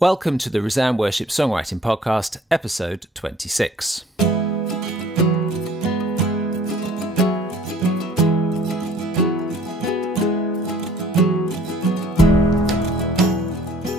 Welcome to the Resound Worship Songwriting Podcast, episode 26.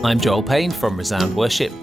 I'm Joel Payne from Resound Worship,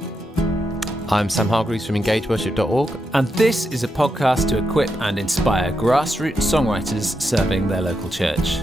I'm Sam Hargreaves from EngageWorship.org. and this is a podcast to equip and inspire grassroots songwriters serving their local church.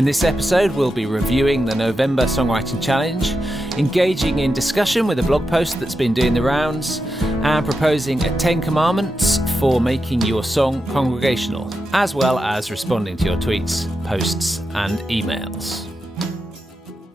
In this episode, we'll be reviewing the November Songwriting Challenge, engaging in discussion with a blog post that's been doing the rounds, and proposing a 10 commandments for making your song congregational, as well as responding to your tweets, posts, and emails.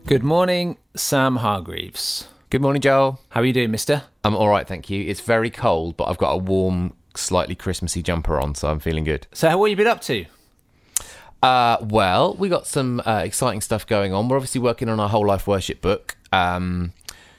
Good morning, Sam Hargreaves. Good morning, Joel. How are you doing, mister? I'm all right, thank you. It's very cold, but I've got a warm, slightly Christmassy jumper on, so I'm feeling good. So, what have you been up to? Uh, well, we got some uh, exciting stuff going on. We're obviously working on our whole life worship book. Um,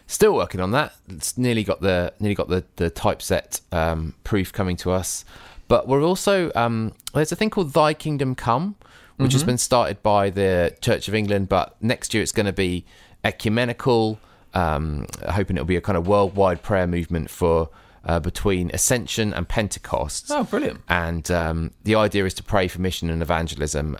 still working on that. It's nearly got the nearly got the the typeset um, proof coming to us. But we're also um, there's a thing called Thy Kingdom Come, which has been started by the Church of England. But next year it's going to be ecumenical. Um, hoping it'll be a kind of worldwide prayer movement for uh, between Ascension and Pentecost Oh, brilliant. and um, the idea is to pray for mission and evangelism.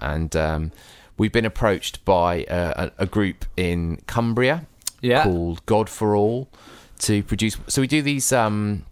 And um, we've been approached by a, a group in Cumbria Yeah. called God for All to produce. So we do these um,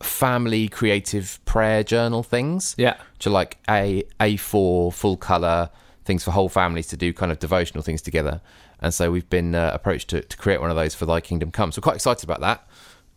family creative prayer journal things, Yeah. which are like a A4 full color things for whole families to do kind of devotional things together. And so we've been uh, approached to, to create one of those for Thy Kingdom Come. So we're quite excited about that.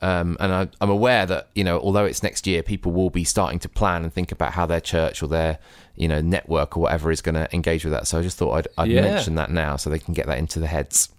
Um, and I, I'm aware that you know, although it's next year, people will be starting to plan and think about how their church or their you know network or whatever is going to engage with that. So I just thought I'd, I'd Yeah. mention that now so they can get that into their heads.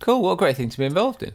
Cool. What a great thing to be involved in.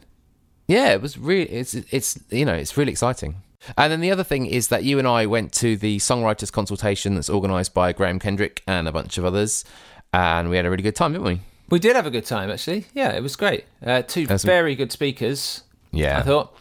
Yeah, it was really it's it's you know it's really exciting. And then the other thing is that you and I went to the songwriters consultation that's organised by Graham Kendrick and a bunch of others, and we had a really good time, didn't we? We did have a good time, actually. Yeah, it was great. Uh, two That's- very good speakers. Yeah, I thought.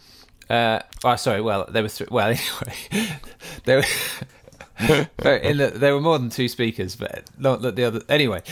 Uh, oh, sorry. Well, there were. Well, anyway, there were in the, there were more than two speakers, but not that the other. Anyway,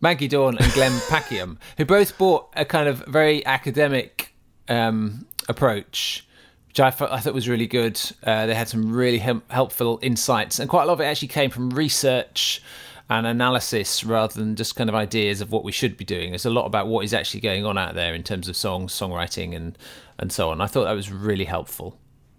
Maggie Dawn and Glenn Packiam, who both brought a kind of very academic um, approach, which I thought, I thought was really good. Uh, they had some really help, helpful insights, and quite a lot of it actually came from research and analysis rather than just kind of ideas of what we should be doing. There's a lot about what is actually going on out there in terms of songs, songwriting, and and so on. I thought that was really helpful.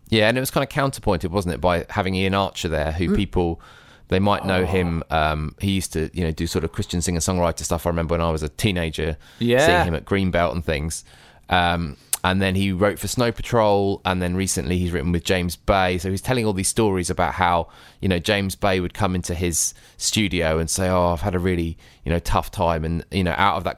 yeah, and it was kind of counterpointed, wasn't it, by having Iain Archer there, Mm. who people they might know Oh. him. Um, he used to you know do sort of Christian singer songwriter stuff. I remember when I was a teenager, Yeah. seeing him at Greenbelt and things. Um, and then he wrote for Snow Patrol, and then recently he's written with James Bay. So he's telling all these stories about how you know James Bay would come into his studio and say, "Oh, I've had a really you know tough time," and you know out of that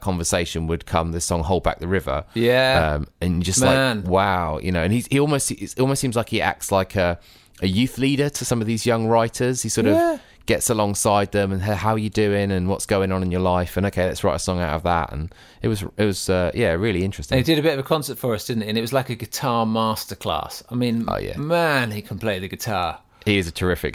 conversation would come the song "Hold Back the River." Yeah. um, and just Man. like wow, you know, and he's he almost it almost seems like he acts like a a youth leader to some of these young writers. He sort Yeah. of gets alongside them and how are you doing and what's going on in your life and okay let's write a song out of that and it was it was uh, yeah really interesting And he did a bit of a concert for us, didn't he? And it was like a guitar masterclass. I mean, Oh, yeah. man, he can play the guitar. he is a terrific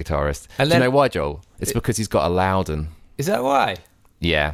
guitarist And do you know why Joel it's because he's got a Lowden Is that why? yeah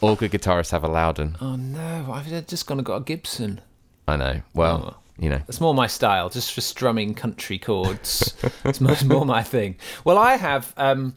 all good guitarists have a Lowden Oh no, I've just gone and got a Gibson. I know well Oh. You know That's more my style, just for strumming country chords. it's much more my thing. Well, I have. Um,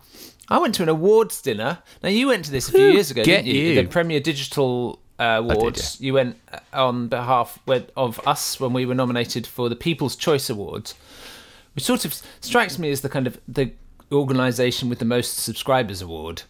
I went to an awards dinner. Now you went to this a few years ago, didn't you? you. The Premier Digital uh, Awards. You went uh, on behalf of us when we were nominated for the People's Choice Awards, which sort of strikes me as the kind of the organisation with the most subscribers award.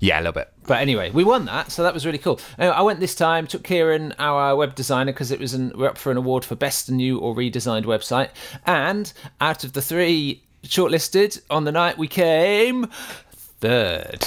yeah a little bit But anyway, we won that, so that was really cool. Anyway, I went this time, took Kieran, our web designer, because it was an, we're up for an award for best new or redesigned website. And out of the three shortlisted on the night, we came third.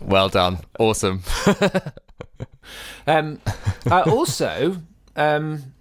well done awesome Um, I also um,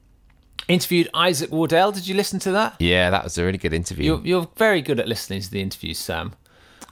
interviewed Isaac Wardell. Did you listen to that? yeah that was a really good interview You're, you're very good at listening to the interviews, Sam.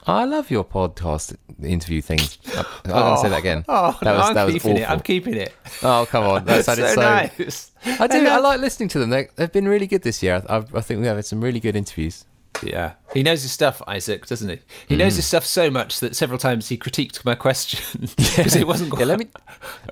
I love your podcast interview things I'm gonna say that again Oh, oh that no, was I'm that was keeping it. I'm keeping it. Oh come on, that sounded so, so. nice. I do. I um, like listening to them. They, they've been really good this year. I, I think we have had some really good interviews. Yeah, he knows his stuff, Isaac, doesn't he? He Mm. knows his stuff so much that several times he critiqued my question because it wasn't. Yeah, let me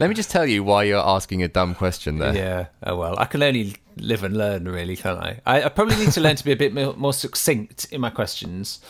let me just tell you why you're asking a dumb question there. Yeah. Oh well, I can only live and learn, really, can't I? I, I probably need to learn to be a bit more, more succinct in my questions,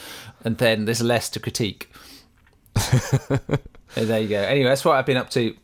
and then there's less to critique. Oh, there you go. Anyway, that's what I've been up to.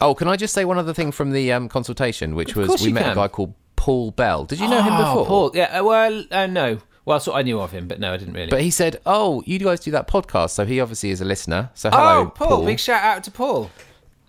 Oh, can I just say one other thing from the um, consultation, which Of was we met can. a guy called Paul Bell. Did you know him Oh, before? Paul. Yeah. uh, Well, uh, no. Well, so I knew of him, but no, I didn't really. But he said, "Oh, you guys do that podcast." So he obviously is a listener. So hello, oh, Paul, Big shout out to Paul.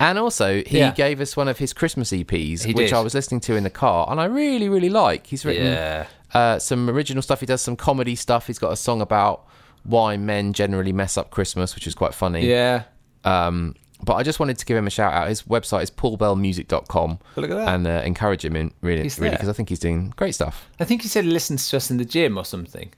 And also, he Yeah. gave us one of his Christmas EPs, He which did. I was listening to in the car, and I really, really like. He's written Yeah. uh, some original stuff. He does some comedy stuff. He's got a song about why men generally mess up Christmas, which is quite funny. Yeah. Um, but I just wanted to give him a shout out. His website is paulbellmusic.com. Look at that. And uh, encourage him in really, He's really, because I think he's doing great stuff. I think he said he listens to us in the gym or something.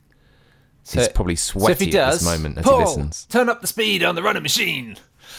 So, he's probably so sweaty if he at this moment as Paul, he listens. turn up the speed on the running machine.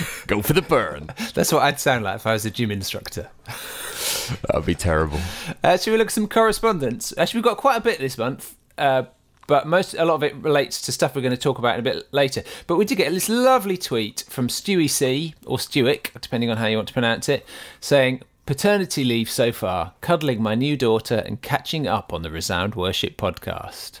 Go for the burn. That's what I'd sound like if I was a gym instructor. that would be terrible. Uh, should we look at some correspondence? Actually, we've got quite a bit this month, uh, but most a lot of it relates to stuff we're going to talk about in a bit later. But we did get this lovely tweet from Stewie C or Stewick, depending on how you want to pronounce it, saying. Paternity leave so far, cuddling my new daughter and catching up on the Resound Worship podcast.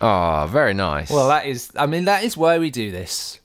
Oh, very nice. Well, that is, I mean, that is why we do this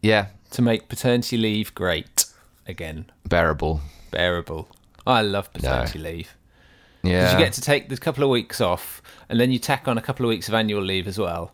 yeah, to make paternity leave great again, bearable. bearable. I love paternity leave. Yeah. Because you get to take the couple of weeks off, and then you tack on a couple of weeks of annual leave as well.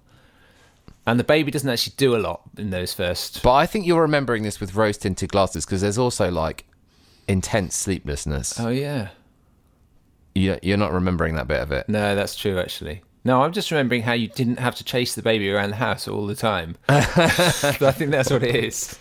And the baby doesn't actually do a lot in those first. But I think you're remembering this with rose tinted glasses because there's also like intense sleeplessness. Oh yeah, You, you're not remembering that bit of it. no, that's true actually. No, I'm just remembering how you didn't have to chase the baby around the house all the time. I think that's what it is.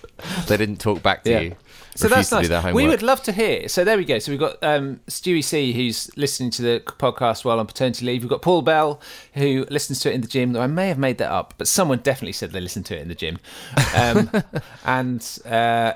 They didn't talk back to Yeah. you. So that's nice. We would love to hear. So there we go. So we've got um, Stewie C, who's listening to the podcast while on paternity leave. We've got Paul Bell, who listens to it in the gym. Though I may have made that up, but someone definitely said they listened to it in the gym. Um, and uh,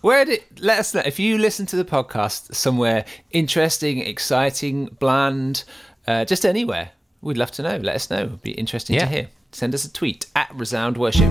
where did let us know if you listen to the podcast somewhere interesting, exciting, bland, uh, just anywhere. We'd love to know. Let us know. It'd be interesting Yeah. to hear. Send us a tweet at Resound Worship.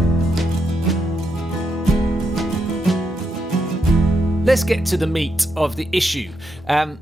Let's get to the meat of the issue. Um,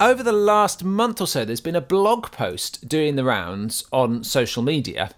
over the last month or so, there's been a blog post doing the rounds on social media.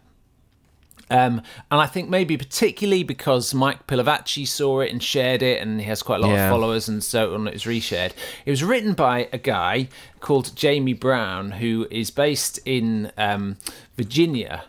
Um, and I think maybe particularly because Mike Pilavachi saw it and shared it, and he has quite a lot Yeah. of followers, and so on. It was reshared. It was written by a guy called Jamie Brown, who is based in um, Virginia,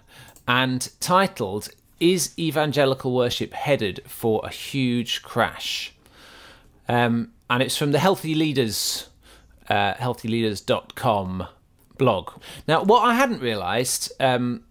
and titled "Is Evangelical Worship Headed for a Huge Crash?" Um, and it's from the Healthy Leaders, uh, healthyleaders.com blog. Now, what I hadn't realised um,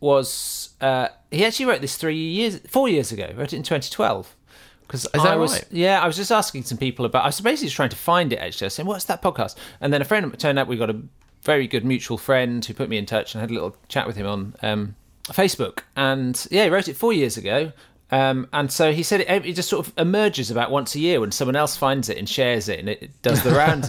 was uh, he actually wrote this three years, four years ago. Wrote it in 2012. Because I was, right? yeah, I was just asking some people about. I was basically just trying to find it. Actually, I was saying, "What's that podcast?" And then a friend turned out we got a very good mutual friend who put me in touch and had a little chat with him on um, Facebook. And yeah, he wrote it four years ago. Um, and so he said it, it just sort of emerges about once a year when someone else finds it and shares it, and it does the rounds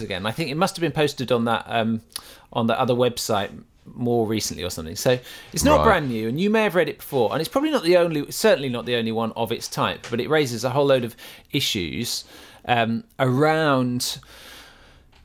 again. I think it must have been posted on that um, on that other website more recently or something. So it's not Right. brand new, and you may have read it before, and it's probably not the only, certainly not the only one of its type, but it raises a whole load of issues um, around,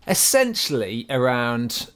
essentially around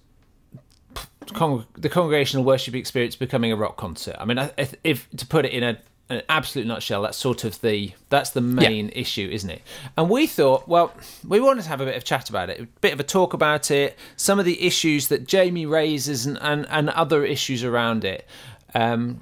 the congregational worship experience becoming a rock concert. I mean, if, if to put it in a an absolute nutshell, that's sort of the that's the main issue, isn't it? And we thought, well, we wanted to have a bit of chat about it, a bit of a talk about it, some of the issues that Jamie raises, and and, and other issues around it. Um,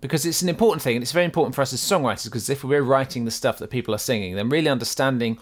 because it's an important thing, and it's very important for us as songwriters. Because if we're writing the stuff that people are singing, then really understanding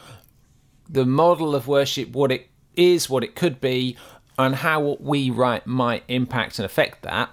the model of worship, what it is, what it could be, and how what we write might impact and affect that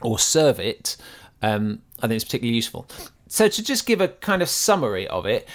or serve it, um, I think it's particularly useful. So, to just give a kind of summary of it,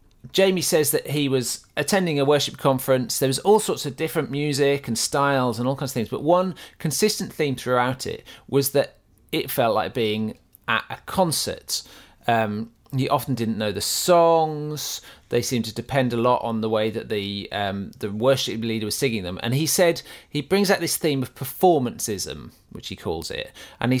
Jamie says that he was attending a worship conference. There was all sorts of different music and styles and all kinds of things, but one consistent theme throughout it was that it felt like being at a concert. Um, he often didn't know the songs. They seemed to depend a lot on the way that the um, the worship leader was singing them. And he said he brings out this theme of performanceism, which he calls it, and he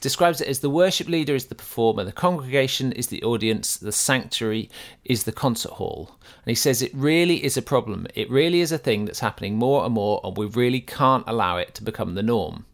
describes it as the worship leader is the performer, the congregation is the audience, the sanctuary is the concert hall. And he says it really is a problem. It really is a thing that's happening more and more, and we really can't allow it to become the norm.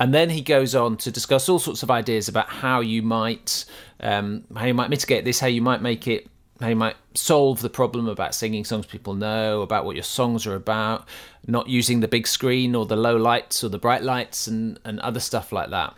And then he goes on to discuss all sorts of ideas about how you might um, how you might mitigate this, how you might make it, how you might solve the problem about singing songs people know, about what your songs are about, not using the big screen or the low lights or the bright lights and, and other stuff like that.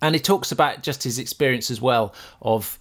And he talks about just his experience as well of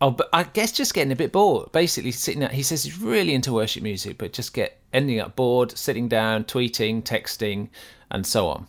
Oh, but I guess just getting a bit bored. Basically, sitting there, he says he's really into worship music, but just get ending up bored, sitting down, tweeting, texting, and so on.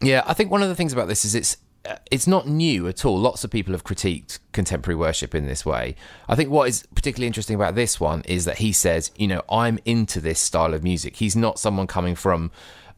Yeah, I think one of the things about this is it's uh, it's not new at all. Lots of people have critiqued contemporary worship in this way. I think what is particularly interesting about this one is that he says, you know, I'm into this style of music. He's not someone coming from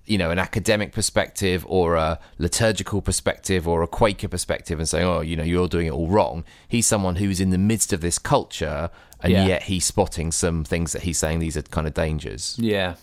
you know an academic perspective or a liturgical perspective or a quaker perspective and saying oh you know you're doing it all wrong he's someone who's in the midst of this culture and Yeah. yet he's spotting some things that he's saying these are kind of dangers Yeah.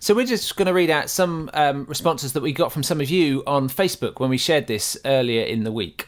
So we're just going to read out some um, responses that we got from some of you on Facebook when we shared this earlier in the week.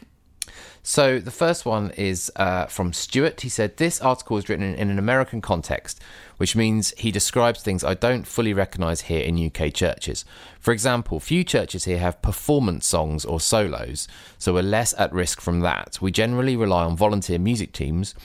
So the first one is uh, from Stuart. He said, This article is written in, in an American context, which means he describes things I don't fully recognise here in UK churches. For example, few churches here have performance songs or solos, so we're less at risk from that. We generally rely on volunteer music teams,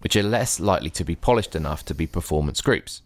which are less likely to be polished enough to be performance groups.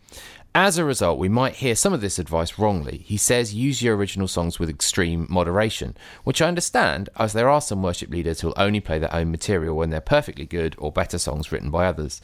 As a result, we might hear some of this advice wrongly. He says use your original songs with extreme moderation, which I understand, as there are some worship leaders who'll only play their own material when they're perfectly good or better songs written by others.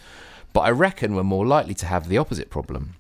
But I reckon we're more likely to have the opposite problem.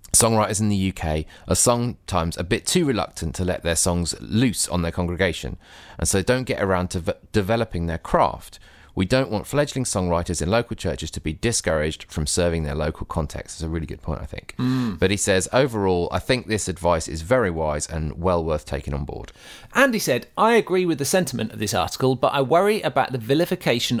Songwriters in the UK are sometimes a bit too reluctant to let their songs loose on their congregation, and so don't get around to v- developing their craft. We don't want fledgling songwriters in local churches to be discouraged from serving their local context. It's a really good point, I think. Mm. But he says, overall, I think this advice is very wise and well worth taking on board. Andy said, I agree with the sentiment of this article, but I worry about the vilification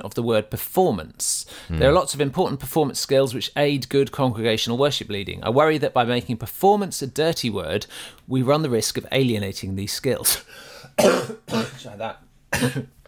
of the word performance. Hmm. There are lots of important performance skills which aid good congregational worship leading. I worry that by making performance a dirty word, we run the risk of alienating these skills. Try that.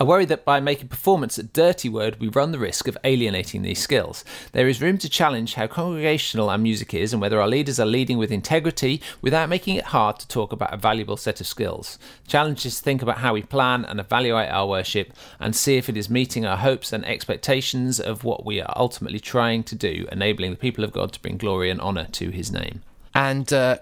I worry that by making performance a dirty word, we run the risk of alienating these skills. There is room to challenge how congregational our music is and whether our leaders are leading with integrity without making it hard to talk about a valuable set of skills. Challenge is to think about how we plan and evaluate our worship and see if it is meeting our hopes and expectations of what we are ultimately trying to do, enabling the people of God to bring glory and honour to his name. And uh,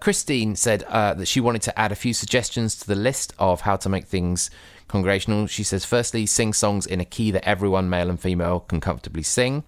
Christine said uh, that she wanted to add a few suggestions to the list of how to make things congregational. She says, firstly, sing songs in a key that everyone, male and female, can comfortably sing.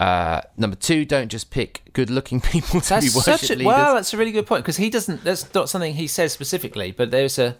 Uh, number two, don't just pick good-looking people to be worship a leaders. well. That's a really good point because he doesn't. That's not something he says specifically, but there's a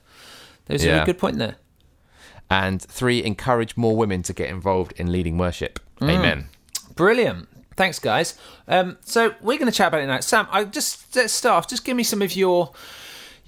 there's a really good point there. And three, encourage more women to get involved in leading worship. Mm. Amen. Brilliant. Thanks, guys. Um, so we're going to chat about it now. Sam, I just let's start. off. Just give me some of your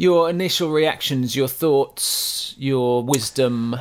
your initial reactions, your thoughts, your wisdom.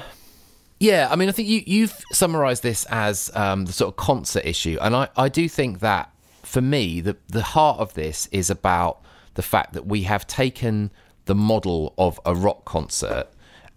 Yeah, I mean, I think you, you've summarised this as um, the sort of concert issue, and I, I do think that for me, the the heart of this is about the fact that we have taken the model of a rock concert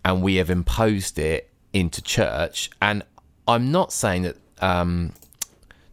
and we have imposed it into church. And I'm not saying that um,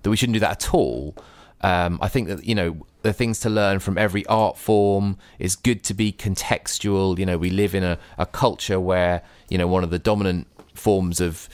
that we shouldn't do that at all. Um, I think that you know the things to learn from every art form is good to be contextual. You know, we live in a, a culture where you know one of the dominant forms of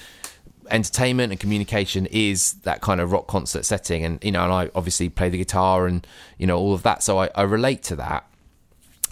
entertainment and communication is that kind of rock concert setting, and you know, and I obviously play the guitar and you know all of that, so I, I relate to that.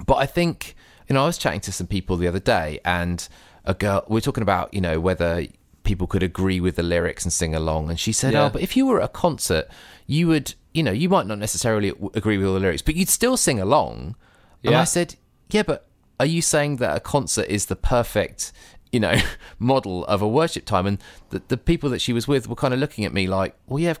But I think you know I was chatting to some people the other day, and a girl we are talking about you know whether people could agree with the lyrics and sing along, and she said, oh, Yeah. "Oh, but if you were at a concert, you would you know you might not necessarily w- agree with all the lyrics, but you'd still sing along." And Yeah. I said, "Yeah, but are you saying that a concert is the perfect?" You know, model of a worship time, and the, the people that she was with were kind of looking at me like, "Well, yeah, of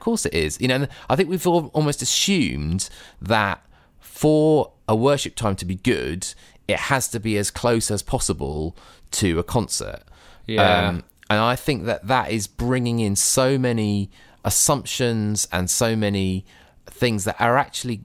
course it is." You know, and I think we've all almost assumed that for a worship time to be good, it has to be as close as possible to a concert. Yeah. Um, and I think that that is bringing in so many assumptions and so many things that are actually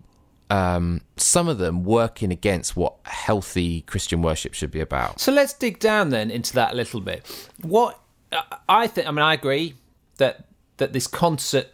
um, some of them working against what healthy Christian worship should be about. So let's dig down then into that a little bit. What I think, I mean, I agree that that this concert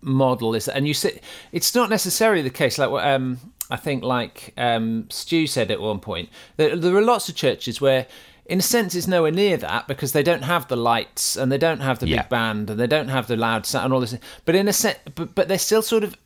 model is, and you say it's not necessarily the case. Like um, I think, like um, Stu said at one point, there, there are lots of churches where in a sense it's nowhere near that because they don't have the lights and they don't have the Yeah. big band and they don't have the loud sound and all this but in a sense but, but they're still sort of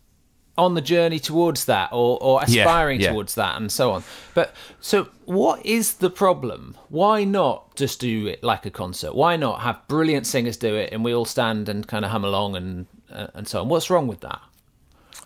on the journey towards that or, or aspiring yeah. towards that and so on but so what is the problem why not just do it like a concert why not have brilliant singers do it and we all stand and kind of hum along and uh, and so on what's wrong with that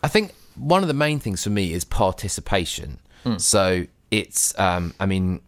I think one of the main things for me is participation. So it's, um, I mean,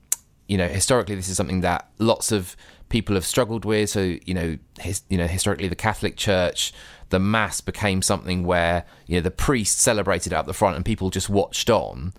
you know, historically, this is something that lots of people have struggled with. So you know, his, you know, historically, the Catholic Church, the Mass became something where you know the priest celebrated up the front and people just watched on.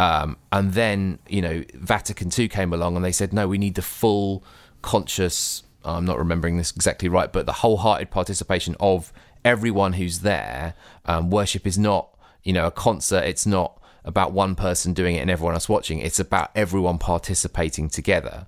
Um, and then you know, Vatican II came along and they said, no, we need the full conscious. I'm not remembering this exactly right, but the wholehearted participation of everyone who's there. Um, worship is not, you know, a concert. It's not about one person doing it and everyone else watching. It's about everyone participating together.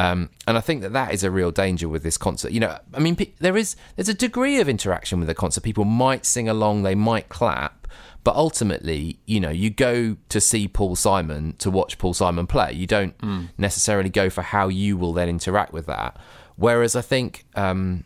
Um, and I think that that is a real danger with this concert. You know, I mean, there is there's a degree of interaction with a concert. People might sing along, they might clap, but ultimately, you know, you go to see Paul Simon to watch Paul Simon play. You don't necessarily go for how you will then interact with that. Whereas I think um,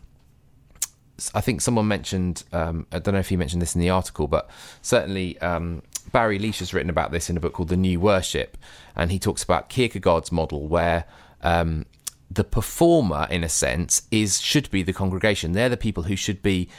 I think someone mentioned, um, I don't know if he mentioned this in the article, but certainly um, Barry Liesch has written about this in a book called The New Worship. And he talks about Kierkegaard's model where um, the performer, in a sense, is should be the congregation. They're the people who should be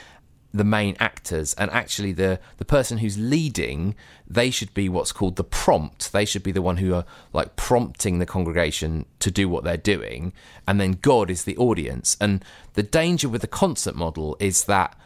the main actors. And actually the the person who's leading they should be what's called the prompt. They should be the one who are like prompting the congregation to do what they're doing. And then god is the audience. And the danger with the concert model is that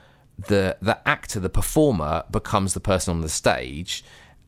the the actor the performer becomes the person on the stage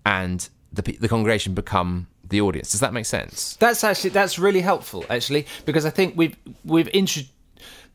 and the the congregation become the audience does that make sense That's actually that's really helpful actually because I think we've we've introduced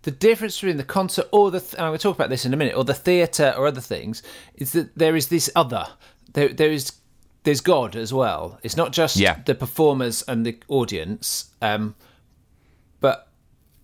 the difference between the concert or the th- and we'll talk about this in a minute or the theatre or other things is that there is this other there there is there's God as well. It's not just Yeah. the performers and the audience, um, but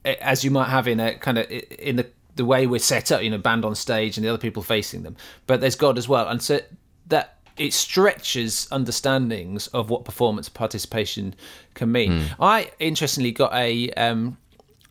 as you might have in a kind of in the the way we're set up, you know, band on stage and the other people facing them. But there's God as well, and so that it stretches understandings of what performance participation can mean. I interestingly got a um,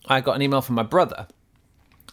I got an email from my brother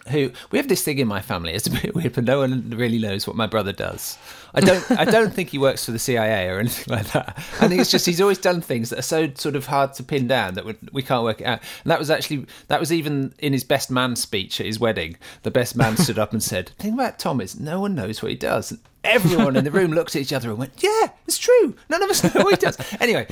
who we have this thing in my family. It's a bit weird, but no one really knows what my brother does. I don't. I don't think he works for the CIA or anything like that. I think it's just he's always done things that are so sort of hard to pin down that we, we can't work it out. And that was actually that was even in his best man speech at his wedding. The best man stood up and said, "The thing about Tom is no one knows what he does." Everyone in the room looked at each other and went, "Yeah, it's true. None of us know what he does." Anyway,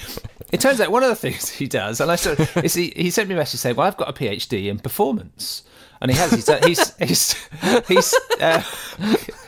it turns out one of the things he does, and I is he, he sent me a message saying, "Well, I've got a PhD in performance." And he has. He's he's he's, he's uh,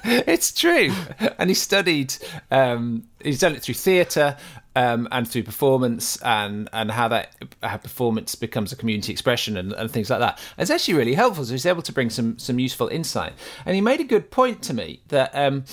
it's true. And he studied. Um, he's done it through theatre um, and through performance, and and how that how performance becomes a community expression and, and things like that. And it's actually really helpful. So he's able to bring some some useful insight. And he made a good point to me that um,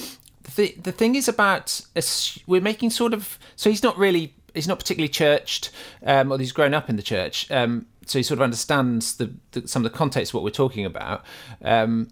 the the thing is about ass- we're making sort of. So he's not really. He's not particularly churched, um, or he's grown up in the church. Um, so he sort of understands the, the some of the context of what we're talking about. Um,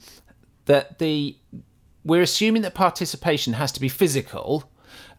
that the we're assuming that participation has to be physical,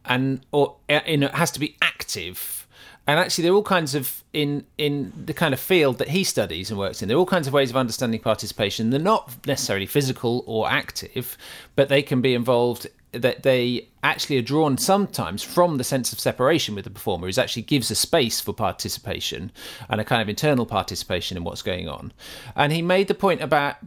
and or uh, in it has to be active. And actually, there are all kinds of in in the kind of field that he studies and works in. There are all kinds of ways of understanding participation. They're not necessarily physical or active, but they can be involved. That they actually are drawn sometimes from the sense of separation with the performer, who actually gives a space for participation and a kind of internal participation in what's going on. And he made the point about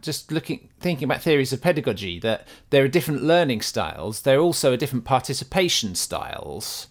just looking, thinking about theories of pedagogy that there are different learning styles. There are also different participation styles.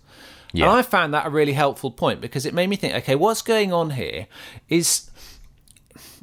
Yeah. And I found that a really helpful point because it made me think, okay, what's going on here is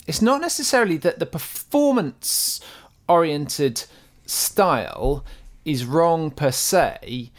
it's not necessarily that the performance oriented style is wrong per se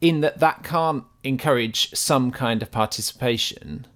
in that that can't encourage some kind of participation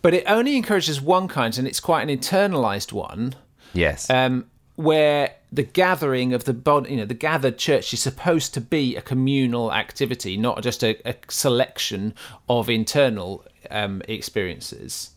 but it only encourages one kind and it's quite an internalized one Yes. um, where the gathering of the body, you know, the gathered church is supposed to be a communal activity, not just a, a selection of internal um, experiences.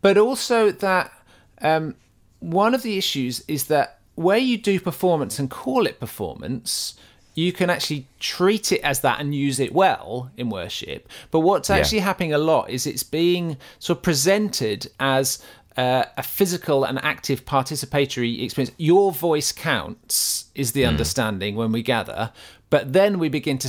But also that um, one of the issues is that where you do performance and call it performance, you can actually treat it as that and use it well in worship. But what's actually happening a lot is it's being sort of presented as uh, a physical and active participatory experience. Your voice counts, is the understanding when we gather. But then we begin to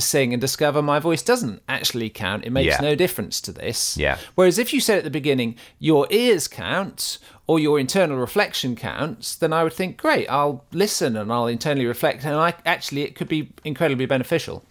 sing and discover my voice doesn't actually count. It makes Yeah. no difference to this. Yeah. Whereas if you said at the beginning, your ears count or your internal reflection counts, then I would think, great, I'll listen and I'll internally reflect. And I actually, it could be incredibly beneficial.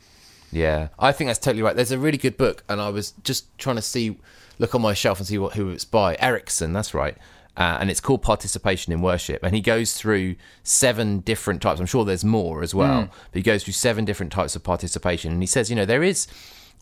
Yeah, I think that's totally right. There's a really good book, and I was just trying to see, look on my shelf and see what who it's by. Erickson, that's right. Uh, and it's called Participation in Worship. And he goes through seven different types. I'm sure there's more as well, but he goes through seven different types of participation. And he says, you know, there is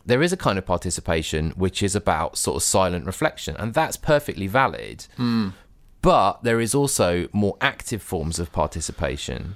there is a kind of participation which is about sort of silent reflection, and that's perfectly valid. But there is also more active forms of participation.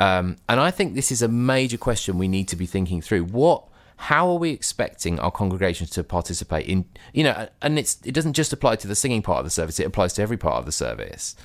Um, and I think this is a major question we need to be thinking through. What, how are we expecting our congregations to participate in? You know, and it's it doesn't just apply to the singing part of the service; it applies to every part of the service.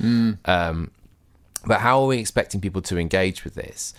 Um, but how are we expecting people to engage with this?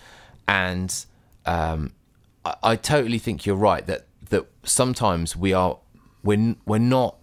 And um, I, I totally think you're right that that sometimes we are we're we're not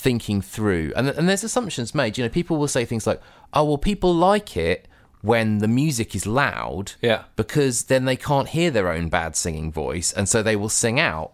thinking through. And and there's assumptions made. You know people will say things like oh well people like it when the music is loud Yeah. because then they can't hear their own bad singing voice and so they will sing out.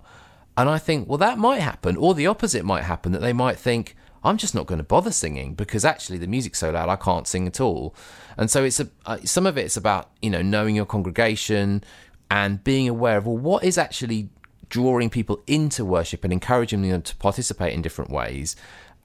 And i think well that might happen or the opposite might happen that they might think i'm just not going to bother singing because actually the music's so loud i can't sing at all. And so it's a uh, some of it's about you know knowing your congregation and being aware of well what is actually drawing people into worship and encouraging them to participate in different ways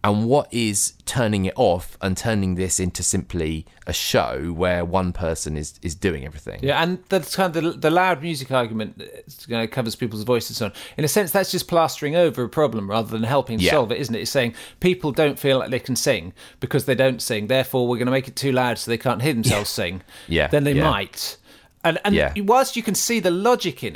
and what is turning it off and turning this into simply a show where one person is is doing everything Yeah, and the kind of the, the loud music argument that, you know, covers people's voices and so on. In a sense, that's just plastering over a problem rather than helping Yeah. solve it, isn't it? It's saying people don't feel like they can sing because they don't sing. Therefore, we're going to make it too loud so they can't hear themselves sing. Yeah, Then they yeah. might. And and Yeah. whilst you can see the logic in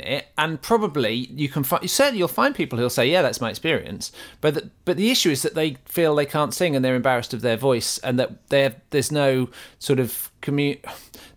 it, and probably you can find certainly you'll find people who'll say, "Yeah, that's my experience," but the, but the issue is that they feel they can't sing and they're embarrassed of their voice, and that they there's no sort of commu-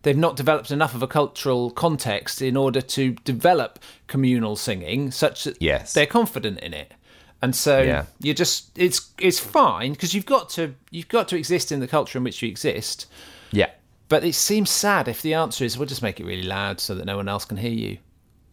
They've not developed enough of a cultural context in order to develop communal singing, such that Yes. they're confident in it. And so Yeah. you just it's it's fine because you've got to you've got to exist in the culture in which you exist. yeah But it seems sad if the answer is we'll just make it really loud so that no one else can hear you.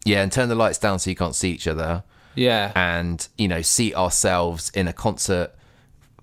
yeah and turn the lights down so you can't see each other Yeah. and you know seat ourselves in a concert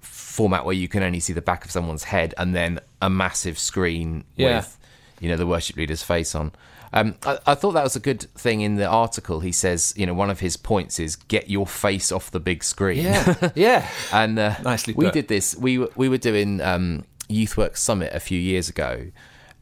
format where you can only see the back of someone's head and then a massive screen Yeah. with you know the worship leader's face on um, I, I thought that was a good thing in the article he says you know one of his points is get your face off the big screen yeah. Yeah. and uh, Nicely we did this. We we were doing um, YouthWorks Summit a few years ago,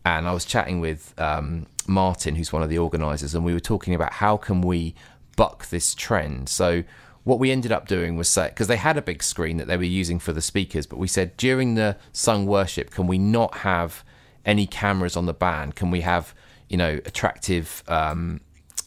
and I was chatting with um, Martin, who's one of the organisers, and we were talking about how can we buck this trend. So what we ended up doing was say because they had a big screen that they were using for the speakers, but we said during the sung worship, can we not have any cameras on the band? Can we have you know attractive um,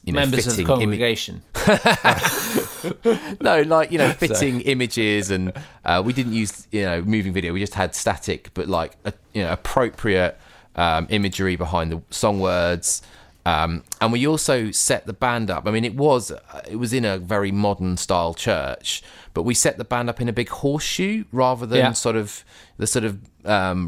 you know Members of the fitting imi- congregation. no, like you know, fitting images, and uh, we didn't use you know moving video. We just had static, but like a, you know appropriate um, imagery behind the song words. Um, and we also set the band up. I mean, it was uh, it was in a very modern style church, but we set the band up in a big horseshoe rather than Yeah. sort of the sort of um,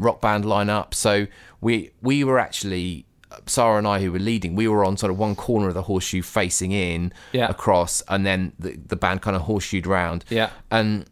rock band lineup. So we we were actually Sarah and I, who were leading, we were on sort of one corner of the horseshoe facing in Yeah. across, and then the, the band kind of horseshoed round. Yeah. And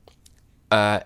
uh,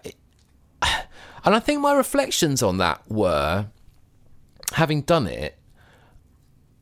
and I think my reflections on that were, having done it,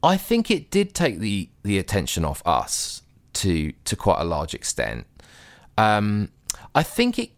I think it did take the the attention off us to to quite a large extent. Um, I think it.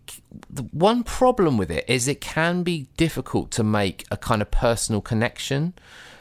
The one problem with it is it can be difficult to make a kind of personal connection.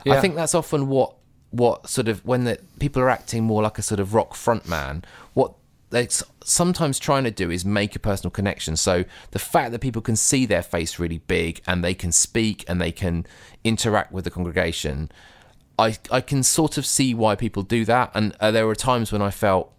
I think that's often what what sort of when the people are acting more like a sort of rock frontman. What they're sometimes trying to do is make a personal connection. So the fact that people can see their face really big and they can speak and they can interact with the congregation, I I can sort of see why people do that. And uh, there were times when I felt,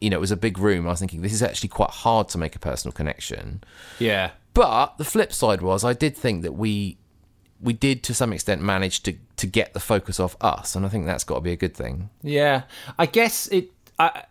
you know, it was a big room. I was thinking this is actually quite hard to make a personal connection. Yeah. But the flip side was I did think that we we did to some extent manage to to get the focus off us, and I think that's got to be a good thing. Yeah, I guess it. I,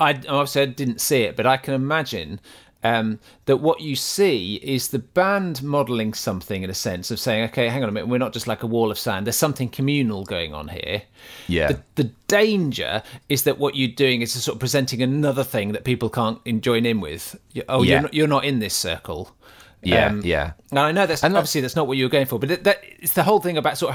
I obviously I didn't see it, but I can imagine um, that what you see is the band modelling something in a sense of saying, okay, hang on a minute, we're not just like a wall of sand. There's something communal going on here. Yeah. The, the danger is that what you're doing is sort of presenting another thing that people can't join in with. Oh, Yeah. you're not, you're not in this circle. Yeah, Um, yeah. Now I know that's And obviously that's not what you were going for, but it, that it's the whole thing about sort of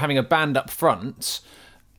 having a band up front.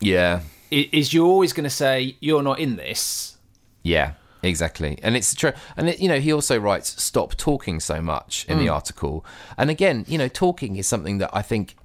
Yeah. i- Is you're always going to say you're not in this. Yeah, exactly. And it's true. And, it, you know, he also writes, stop talking so much in the article. And again, you know, talking is something that I think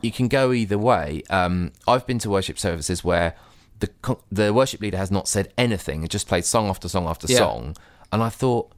you can go either way. Um, I've been to worship services where the, the worship leader has not said anything, it just played song after song after Yeah. song. And I thought,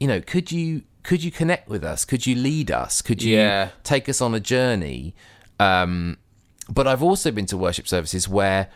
you know, could you could you connect with us? Could you lead us? Could you Yeah. take us on a journey? Um, but I've also been to worship services where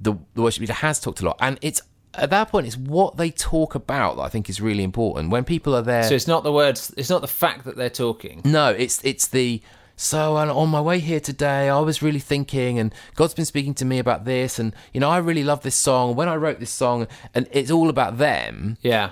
the, the worship leader has talked a lot, and it's at that point it's what they talk about that I think is really important. When people are there, So it's not the words. It's not the fact that they're talking. no, it's it's the so and on my way here today, I was really thinking, and God's been speaking to me about this, and you know I really love this song. When I wrote this song, and it's all about them. Yeah.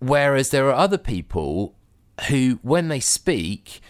Whereas there are other people who, when they speak,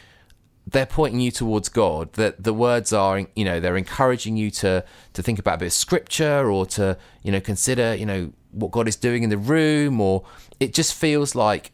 they're pointing you towards God. That the words are, you know, they're encouraging you to to think about a bit of scripture or to, you know, consider, you know, what God is doing in the room. Or it just feels like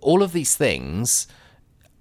all of these things.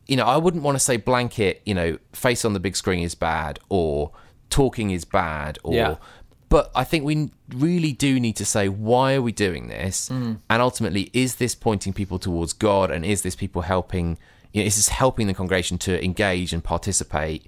You know, I wouldn't want to say blanket. You know, face on the big screen is bad, or talking is bad, or. Yeah. But I think we really do need to say why are we doing this, and ultimately, is this pointing people towards God, and is this people helping? You know, is this helping the congregation to engage and participate,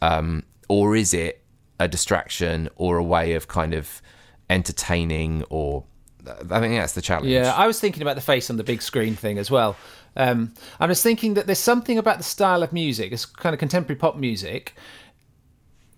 um, or is it a distraction or a way of kind of entertaining? Or I think that's the challenge. Yeah, I was thinking about the face on the big screen thing as well. Um, I was thinking that there's something about the style of music, it's kind of contemporary pop music.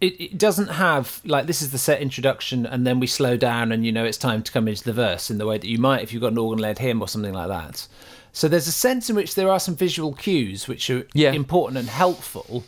It, it doesn't have like this is the set introduction, and then we slow down, and you know it's time to come into the verse in the way that you might if you've got an organ-led hymn or something like that. So there's a sense in which there are some visual cues which are Yeah. important and helpful.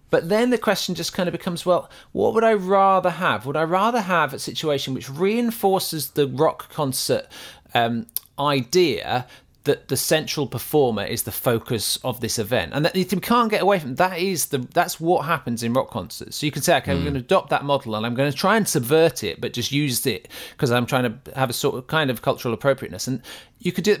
But then the question just kind of becomes well, what would I rather have? Would I rather have a situation which reinforces the rock concert um, idea that the central performer is the focus of this event, and that you can't get away from that. Is the that's what happens in rock concerts. So you can say, okay, I'm going to adopt that model, and I'm going to try and subvert it, but just use it because I'm trying to have a sort of kind of cultural appropriateness. And you could do it,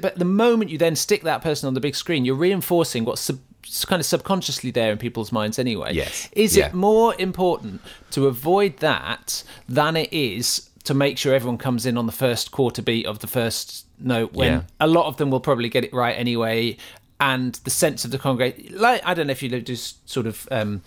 but the moment you then stick that person on the big screen, you're reinforcing what's sub, kind of subconsciously there in people's minds anyway. Yes. Is Yeah. it more important to avoid that than it is to make sure everyone comes in on the first quarter beat of the first note when Yeah. a lot of them will probably get it right anyway and the sense of the congregation like i don't know if you do sort of um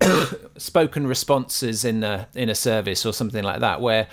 spoken responses in a in a service or something like that where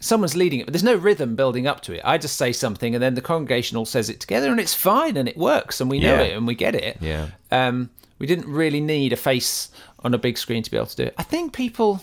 someone's leading it but there's no rhythm building up to it i just say something and then the congregation all says it together and it's fine and it works and we know Yeah. it and we get it Yeah. um, we didn't really need a face on a big screen to be able to do it. I think people,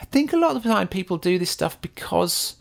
I think a lot of the time people do this stuff because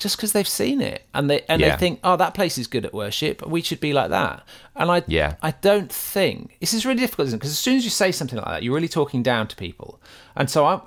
just because they've seen it and they and Yeah. they think, oh, that place is good at worship. We should be like that. And I, Yeah. I don't think this is really difficult. Because as soon as you say something like that, you're really talking down to people. And so I,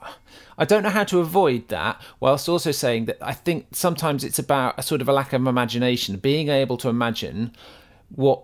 I don't know how to avoid that, whilst also saying that I think sometimes it's about a sort of a lack of imagination, being able to imagine what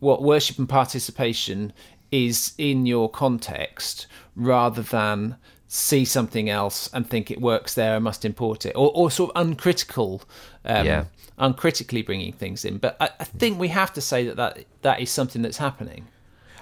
what worship and participation is in your context rather than see something else and think it works there and must import it or, or sort of uncritical um, Yeah. uncritically bringing things in but I, I think we have to say that, that that is something that's happening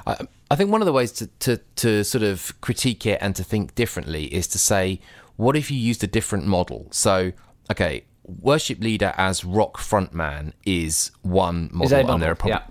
I, I think one of the ways to, to, to sort of critique it and to think differently is to say, what if you used a different model? So, okay, worship leader as rock frontman is one model, is a and model, there are probably yeah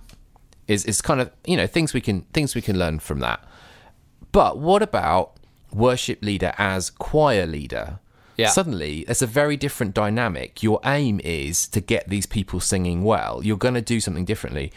is is kind of you know things we can things we can learn from that. But what about worship leader as choir leader? Yeah. suddenly it's a very different dynamic. Your aim is to get these people singing well. You're going to do something differently,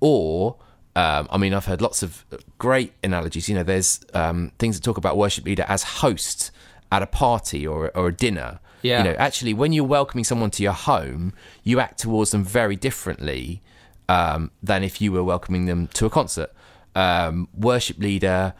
or um, I mean, I've heard lots of great analogies. You know, there's um, things that talk about worship leader as host at a party or or a dinner. Yeah. You know, actually, when you're welcoming someone to your home, you act towards them very differently um, than if you were welcoming them to a concert. Um, worship leader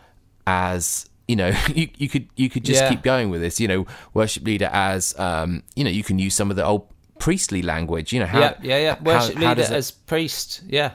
as you know, you, you could you could just Yeah. keep going with this. You know, worship leader as um, you know, you can use some of the old priestly language. You know, how yeah, yeah, yeah. Worship how leader it- as priest. Yeah.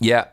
yeah.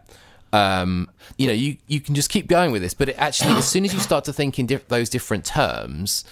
Um, you know, you, you can just keep going with this, but it actually, as soon as you start to think in diff- those different terms,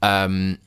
um,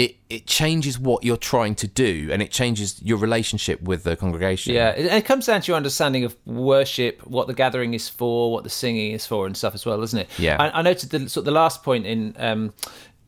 it it changes what you're trying to do, and it changes your relationship with the congregation. Yeah, it, it comes down to your understanding of worship, what the gathering is for, what the singing is for, and stuff as well, doesn't it? Yeah. I, I noted the sort of the last point in um,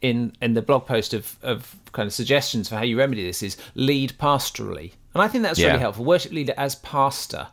in in the blog post of of kind of suggestions for how you remedy this is lead pastorally, and I think that's Yeah. really helpful. Worship leader as pastor,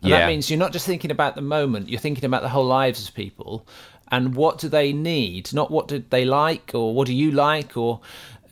and Yeah. that means you're not just thinking about the moment; you're thinking about the whole lives of people and what do they need, not what do they like or what do you like or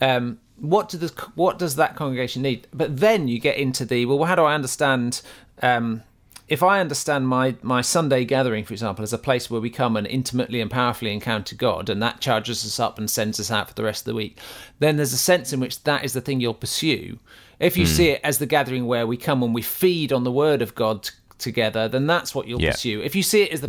um, what do the what does that congregation need? But then you get into the well, how do I understand? Um, if I understand my my Sunday gathering, for example, as a place where we come and intimately and powerfully encounter God, and that charges us up and sends us out for the rest of the week, then there's a sense in which that is the thing you'll pursue. If you see it as the gathering where we come and we feed on the Word of God together, then that's what you'll Yeah. pursue. If you see it as the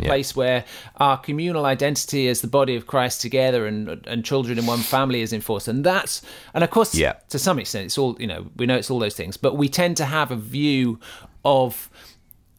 place where our communal identity as the body of Christ together and and children in one family is enforced, and that's and of course Yeah. to some extent it's all you know we know it's all those things, but we tend to have a view of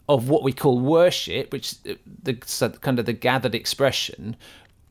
of what we call worship, which the kind of the gathered expression,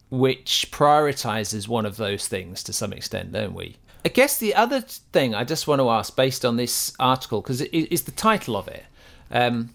which prioritizes one of those things to some extent, don't we? I guess the other thing I just want to ask, based on this article, because it is the title of it, um,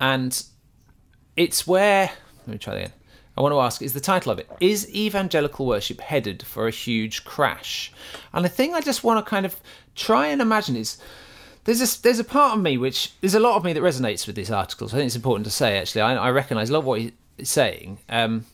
and it's where let me try that again. I want to ask: Is the title of it is evangelical worship headed for a huge crash? And the thing I just want to kind of try and imagine is there's a there's a part of me which there's a lot of me that resonates with this article. So I think it's important to say actually. I, I recognise a lot of what he's saying, um,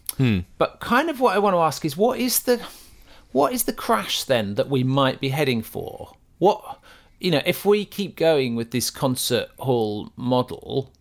but kind of what I want to ask is what is the what is the crash then that we might be heading for? What you know, if we keep going with this concert hall model,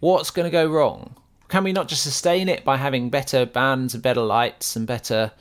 what's going to go wrong? Can we not just sustain it by having better bands and better lights and better,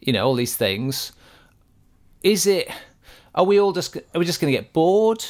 you know, all these things? Is it? Are we all just? Are we just going to get bored?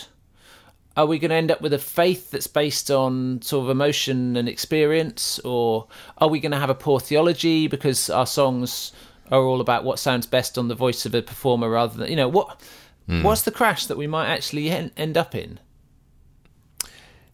Are we going to end up with a faith that's based on sort of emotion and experience, or are we going to have a poor theology because our songs are all about what sounds best on the voice of a performer rather than you know what? Hmm. What's the crash that we might actually en- end up in?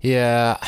Yeah,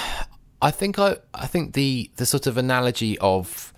I think I I think the the sort of analogy of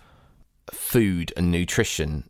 food and nutrition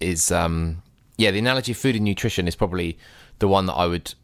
is um yeah the analogy of food and nutrition is probably the one that I would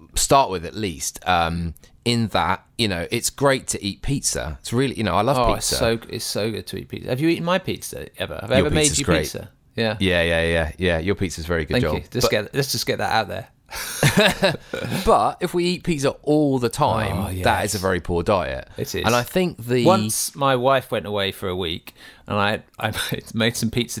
start with at least um in that you know it's great to eat pizza it's really you know I love Oh, it's pizza so it's so good to eat pizza. Have you eaten my pizza ever? Have I ever made you great. pizza? Yeah. yeah yeah yeah yeah your pizza's very good Thank job you. Just But- get let's just get that out there. But if we eat pizza all the time, Oh, yes. is a very poor diet. It is. And I think the Once my wife went away for a week, and I I made- some pizza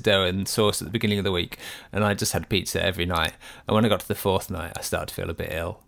dough and sauce at the beginning of the week, and I just had pizza every night. And when I got to the fourth night, I started to feel a bit ill.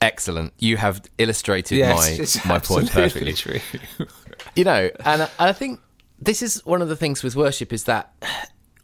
excellent, you have illustrated it's my my point perfectly. True. You know, and I- I think this is one of the things with worship is that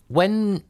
when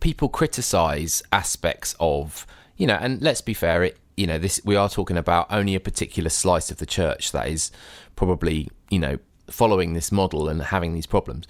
people criticize aspects of, you know, and let's be fair, it you know, this we are talking about only a particular slice of the church that is probably, you know, following this model and having these problems.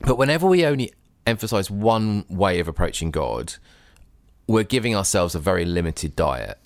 But whenever we only emphasize one way of approaching God, we're giving ourselves a very limited diet.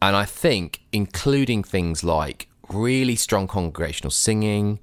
And I think including things like really strong congregational singing,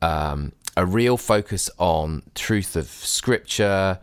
um, a real focus on truth of scripture,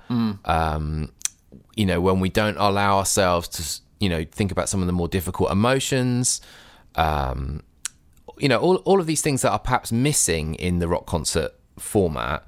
um, you know, when we don't allow ourselves to, you know, think about some of the more difficult emotions, um, you know, all, all of these things that are perhaps missing in the rock concert format,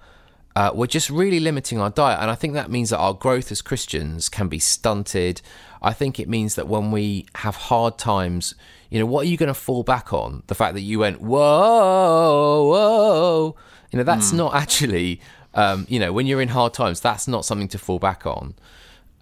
uh, we're just really limiting our diet. And I think that means that our growth as Christians can be stunted. I think it means that when we have hard times, you know, what are you going to fall back on? The fact that you went, whoa, whoa, you know, that's not actually Um, you know, when you're in hard times, that's not something to fall back on.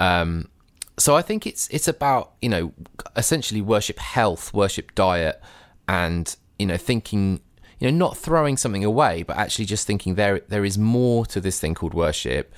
Um, so I think it's it's about you know essentially worship health, worship diet, and you know thinking you know not throwing something away, but actually just thinking there there is more to this thing called worship,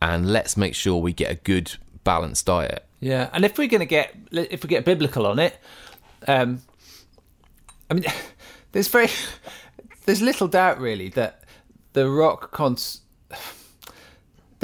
and let's make sure we get a good balanced diet. Yeah, and if we're going to get if we get biblical on it, um, I mean, there's very there's little doubt really that the rock cons.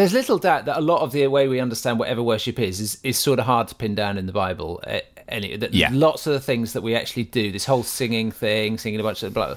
There's little doubt that a lot of the way we understand whatever worship is is, is sort of hard to pin down in the Bible. Uh, any that Yeah. lots of the things that we actually do, this whole singing thing, singing a bunch of blah.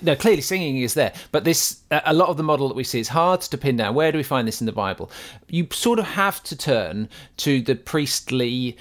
No, clearly singing is there, but this a a lot of the model that we see is hard to pin down. Where do we find this in the Bible? You sort of have to turn to the priestly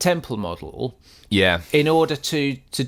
temple model Yeah, in order to to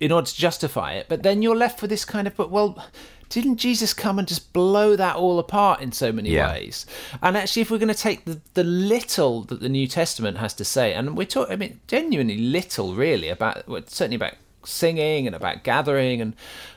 in order to justify it. But then you're left with this kind of but well. Didn't Jesus come and just blow that all apart in so many Yeah. ways? And actually, if we're going to take the, the little that the New Testament has to say, and we're talking, I mean, genuinely little, really, about well, certainly about singing and about gathering and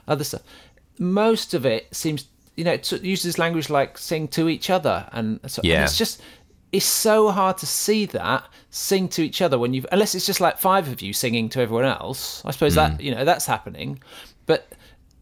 other stuff. Most of it seems, you know, it uses language like sing to each other, and so and Yeah. it's just it's so hard to see that sing to each other when you've unless it's just like five of you singing to everyone else. I suppose that mm. you know that's happening, but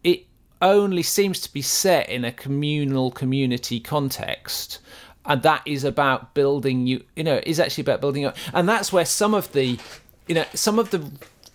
it only seems to be set in a communal community context. And that is about building you, you know, is actually about building up, and that's where some of the, you know, some of the,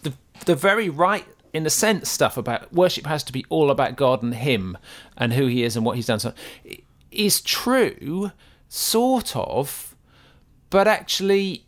the, the very right in a sense stuff about worship has to be all about God and Him and who He is and what He's done. So, is true, sort of, but actually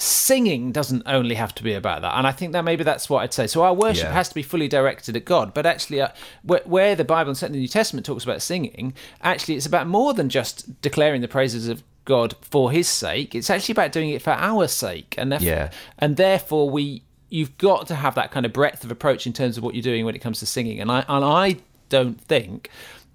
singing doesn't only have to be about that. And i think that maybe that's what i'd say. So our worship Yeah. has to be fully directed at god. But actually uh, where, where the bible and certainly the new testament talks about singing actually it's about more than just declaring the praises of god for his sake. It's actually about doing it for our sake. And therefore, Yeah. and therefore we you've got to have that kind of breadth of approach in terms of what you're doing when it comes to singing. And i and i don't think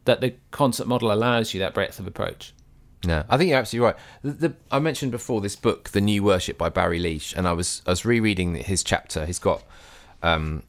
that the concert model allows you that breadth of approach No, I think you're absolutely right. The, the, I mentioned before this book, The New Worship by Barry Liesch, and I was I was rereading his chapter. He's got um,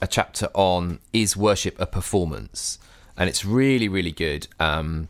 a chapter on is worship a performance, and it's really really good. Um,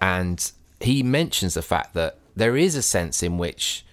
and he mentions the fact that there is a sense in which,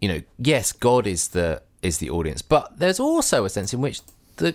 you know, yes, God is the is the audience, but there's also a sense in which the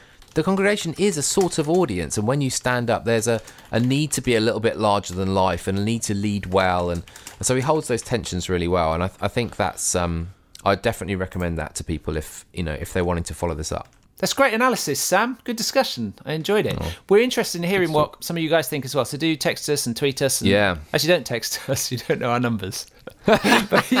the congregation is a sort of audience and when you stand up there's a, a need to be a little bit larger than life and a need to lead well and, and so he holds those tensions really well and I, I think that's um I definitely recommend that to people if you know if they're wanting to follow this up That's great analysis, Sam. Good discussion. I enjoyed it. Oh. We're interested in hearing what some of you guys think as well. So do text us and tweet us. And Yeah. Actually, don't text us. You don't know our numbers. But you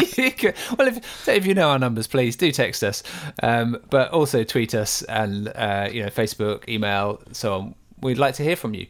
well, if, if you know our numbers, please do text us. Um, but also tweet us and uh, you know Facebook, email, so on. We'd like to hear from you.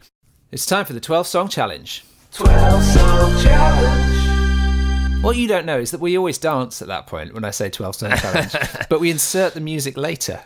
It's time for the 12 song challenge. 12 song challenge. What you don't know is that we always dance at that point when I say 12 song challenge, but we insert the music later.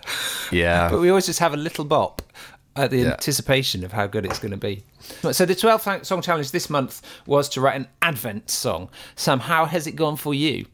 yeah But we always just have a little bop at the Yeah. anticipation of how good it's going to be. So the 12th song challenge this month was to write an Advent song. Sam, how has it gone for you?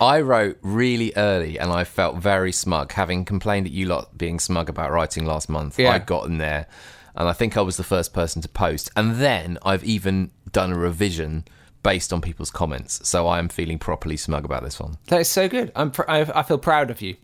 I wrote really early and I felt very smug having complained at you lot being smug about writing last month Yeah. I got in there and I think I was the first person to post and then I've even done a revision based on people's comments so I am feeling properly smug about this one That is so good. I'm pr- I, I feel proud of you.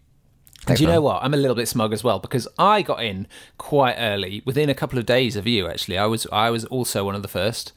And Thanks, do you know what? I'm a little bit smug as well because I got in quite early, within a couple of days of you. Actually, I was I was also one of the first,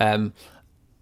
um,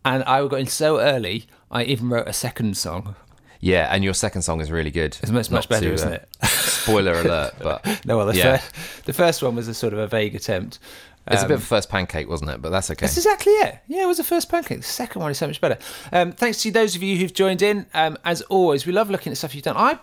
and I got in so early. I even wrote a second song. Yeah, and your second song is really good. It's much much better, to, isn't uh, it? Spoiler alert, but No, well, the, Yeah. fir- the first one was a sort of a vague attempt. it's a Um, bit of a first pancake, wasn't it? But that's okay. That's exactly it. Yeah, it was a first pancake. The second one is so much better. Um, thanks to those of you who've joined in. Um, as always, we love looking at stuff you've done. I,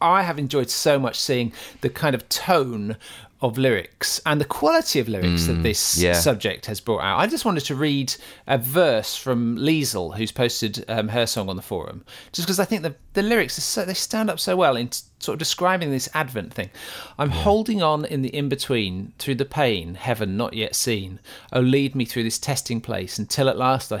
I have enjoyed so much seeing the kind of tone of lyrics and the quality of lyrics that this yeah. subject has brought out. I just wanted to read a verse from Liesel, who's posted um, her song on the forum, just because I think the, the lyrics are so, they stand up so well in t- sort of describing this Advent thing. I'm holding on in the in between through the pain, heaven not yet seen. Oh, lead me through this testing place until at last I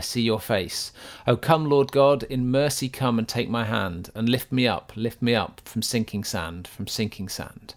see your face. Oh, come, Lord God, in mercy come and take my hand and lift me up, lift me up from sinking sand, from sinking sand.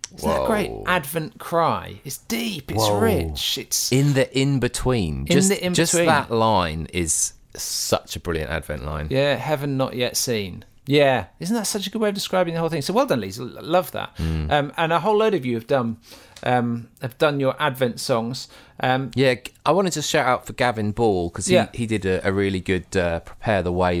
Isn't that great? Advent cry. It's deep. It's Whoa. rich. It's In the in between, just the in-between. that line is such a brilliant Advent line. yeah, heaven not yet seen. Yeah, isn't that such a good way of describing the whole thing? So well done, Lisa. Love that. Mm. Um, and a whole load of you have done um, have done your Advent songs. Um, Yeah, I wanted to shout out for Gavin Ball because he, Yeah. he did a, a really good uh, prepare the way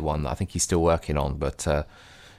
one that I think he's still working on. But uh,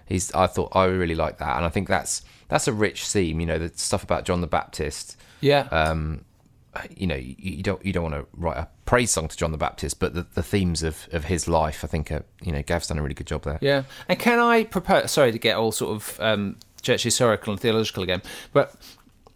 he's I thought I really like that, and I think that's that's a rich theme. You know, the stuff about John the Baptist. yeah, Um, you know, you, you don't you don't want to write a praise song to John the Baptist, but the, the themes of, of his life, I think, are, you know, Gav's done a really good job there. Yeah, and can I propose? Sorry to get all sort of um, church historical and theological again, but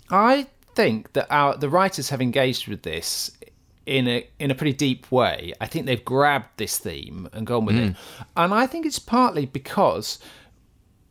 I think that our the writers have engaged with this in a in a pretty deep way. I think they've grabbed this theme and gone with it, and I think it's partly because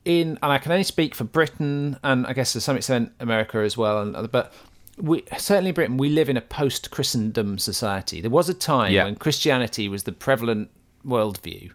in and I can only speak for Britain and I guess to some extent America as well, and other, but. We, certainly Britain, we live in a post-Christendom society. There was a time Yeah. when Christianity was the prevalent worldview,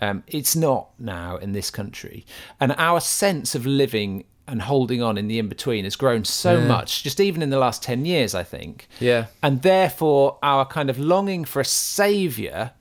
um, it's not now in this country. And our sense of living and holding on in the in between has grown so much, just even in the last 10 years, I think. Yeah. And therefore, our kind of longing for a savior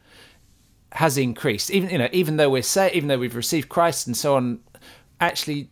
has increased. Even, you know, even though we're sa- even though we've received Christ and so on, actually,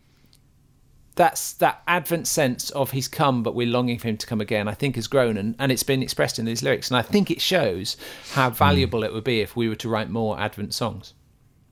that's that Advent sense of He's come, but we're longing for Him to come again. I think has grown, and, and it's been expressed in these lyrics. And I think it shows how valuable it would be if we were to write more Advent songs.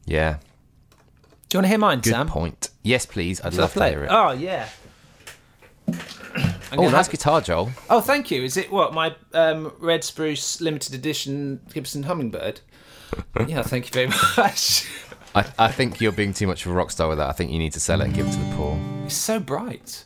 Yeah, Do you want to hear mine, good Sam? point. Yes, please. I'd Shall love to hear it. Oh yeah. I'm oh, nice have- guitar, Joel. Oh, thank you. Is it what my um, red spruce limited edition Gibson Hummingbird? yeah, thank you very much. I, I think you're being too much of a rock star with that. I think you need to sell it and give it to the poor. It's so bright.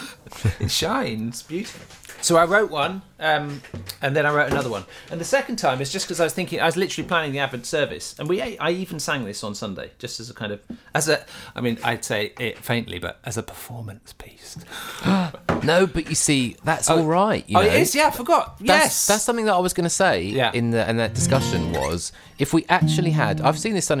it shines beautiful. So I wrote one, um, and then I wrote another one. And the second time is just because I was thinking I was literally planning the Advent service, and we I even sang this on Sunday, just as a kind of as a I mean I'd say it faintly, but as a performance piece. No, but you see, that's all right. Oh, know? it is. Yeah, I forgot. That's, yes, that's something that I was going to say Yeah. in the in that discussion was if we actually had I've seen this done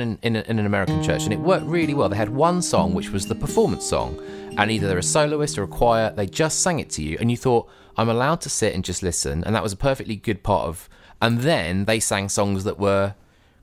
in, in, a, in an American church and it worked really well. They had one song which was the performance song, and either they're a soloist or a choir. They just sang it to you, and you thought I'm allowed to sit and just listen, and that was a perfectly good part of. And then they sang songs that were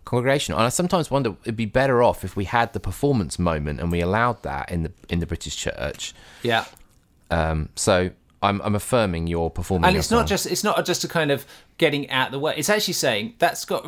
congregational, and I sometimes wonder it'd be better off if we had the performance moment and we allowed that in the in the British church. yeah. Um, so. I'm, I'm affirming your performance. and it's not just it's not just a kind of getting out the way it's actually saying that's got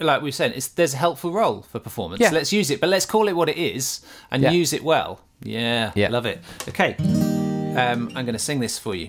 like we've said. it's there's a helpful role for performance Yeah. let's use it but let's call it what it is and Yeah. use it well yeah Yeah. love it okay um, i'm going to sing this for you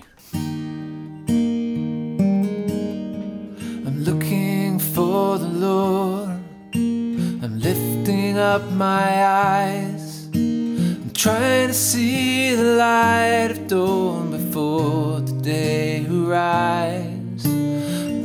for the lord i'm lifting up my eyes I'm trying to see the light of dawn before the day arrives.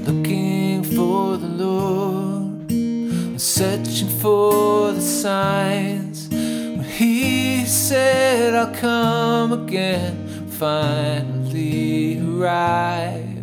Looking for the Lord, I'm searching for the signs. When He said, I'll come again, finally arrive.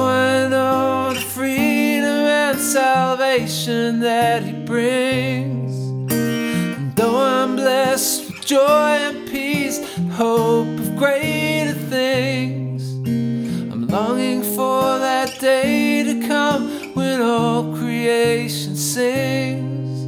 I know the freedom and salvation that He brings, and though I'm blessed with joy and peace, hope of greater things, I'm longing for that day to come when all creation sings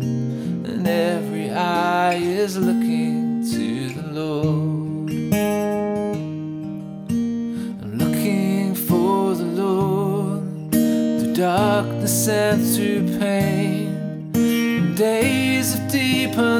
and every eye is looking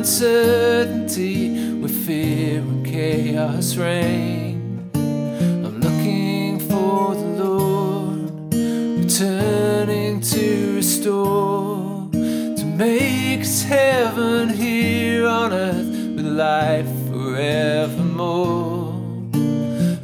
uncertainty where fear and chaos reign. I'm looking for the Lord, returning to restore, to make heaven here on earth with life forevermore.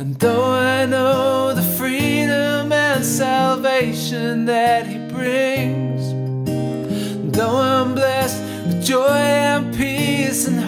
And though I know the freedom and salvation that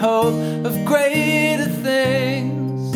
hope of greater things.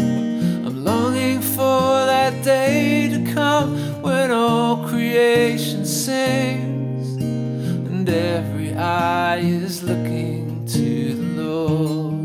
I'm longing for that day to come when all creation sings and every eye is looking to the Lord.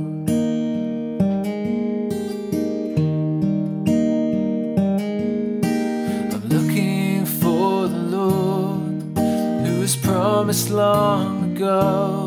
promised long ago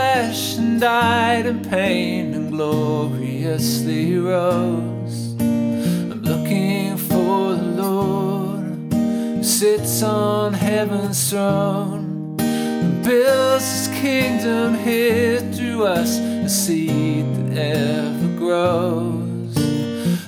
Flesh and died in pain and gloriously rose. I'm looking for the Lord who sits on heaven's throne and builds his kingdom here through us, a seed that ever grows.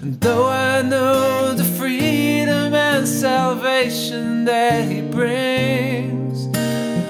And though I know the freedom and salvation that he brings,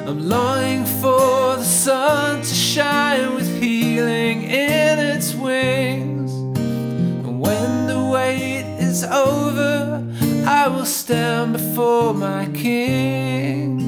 I'm longing for the sun shine with healing in its wings. And when the wait is over, I will stand before my King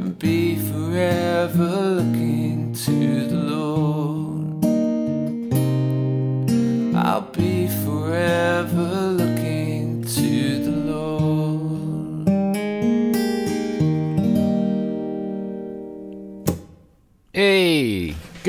and be forever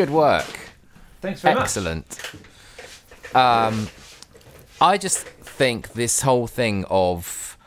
good work. Thanks very much. Excellent. Um, I just think this whole thing of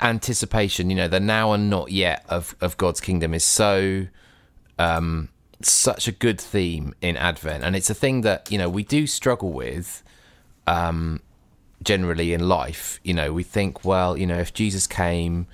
anticipation, you know, the now and not yet of, of God's kingdom is so um, such a good theme in Advent, and it's a thing that you know we do struggle with um, generally in life. You know, we think, well, you know, if Jesus came,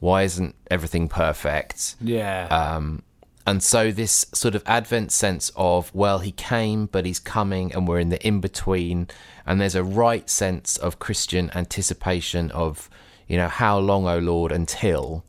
why isn't everything perfect? Yeah. Um, and so this sort of Advent sense of, well, he came, but he's coming, and we're in the in between, and there's a right sense of Christian anticipation of, you know, how long, O Lord, until.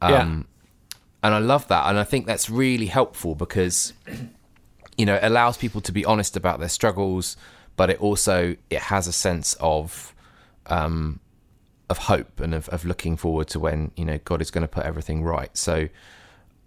Um, And I love that, and I think that's really helpful because, you know, it allows people to be honest about their struggles, but it also it has a sense of, um, of hope and of, of looking forward to when you know God is going to put everything right. So.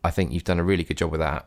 I think you've done a really good job with that.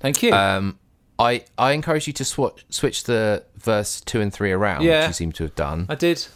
Thank you. Um, I I encourage you to sw- switch the verse two and three around, Yeah. which you seem to have done, I did.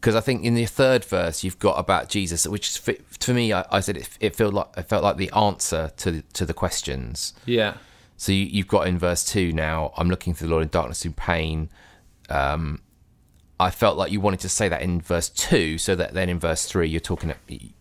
because I think in the third verse you've got about Jesus, which is to me, I, I said it, it felt like it felt like the answer to the, to the questions. Yeah. So you, you've got in verse two now. I'm looking for the Lord in darkness and pain. Um, I felt like you wanted to say that in verse two, so that then in verse three you're talking.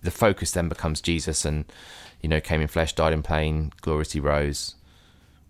The focus then becomes Jesus, and you know, came in flesh, died in pain, gloriously rose.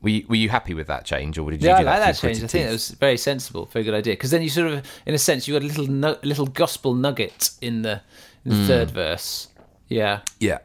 Were you, were you happy with that change, or did you? Yeah, I like that change. I think it was very sensible, very good idea. Because then you sort of, in a sense, you got a little nu- little gospel nugget in the in the third verse. Yeah. Yeah.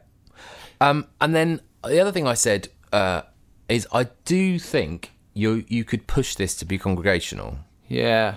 Um, and then the other thing I said uh, is I do think you you could push this to be congregational. Yeah,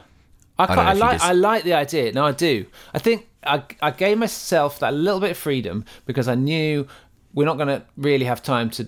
I, know I, like I like the idea. No, I do. I think I I gave myself that little bit of freedom because I knew we're not going to really have time to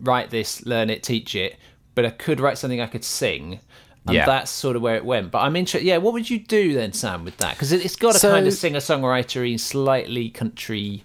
write this, learn it, teach it. But I could write something I could sing, and Yeah. that's sort of where it went. But I'm interested. Yeah, what would you do then, Sam, with that? Because it, it's got a So- kind of singer songwritery, slightly country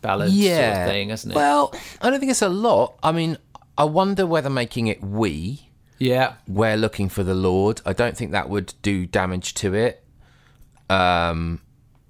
ballad sort of thing, hasn't it? Well, I don't think it's a lot. I mean, I wonder whether making it we, yeah, we're looking for the Lord, I don't think that would do damage to it um,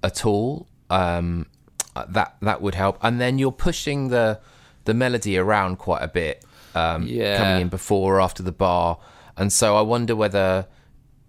at all. Um, that that would help. And then you're pushing the the melody around quite a bit, um, Yeah. coming in before or after the bar. And so I wonder whether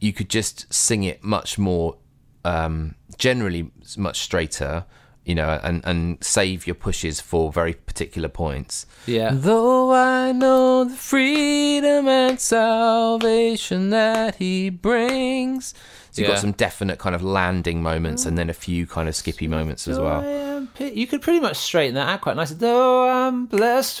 you could just sing it much more um, generally much straighter you know and and save your pushes for very particular points Yeah. though i know the freedom and salvation that he brings so you've Yeah. got some definite kind of landing moments and then a few kind of skippy moments as well I am pe- you could pretty much straighten that out quite nicely. Though I'm blessed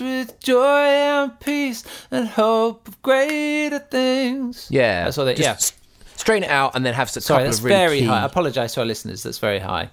with joy and peace and hope of greater things. yeah That's they- just yeah. straighten it out and then have a Sorry, that's of really very key high. I apologise to our listeners. That's very high.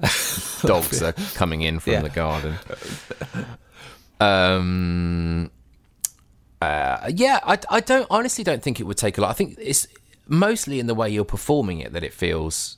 dogs are coming in from Yeah. the garden. Um, uh, yeah, I, I don't honestly don't think it would take a lot. I think it's mostly in the way you're performing it that it feels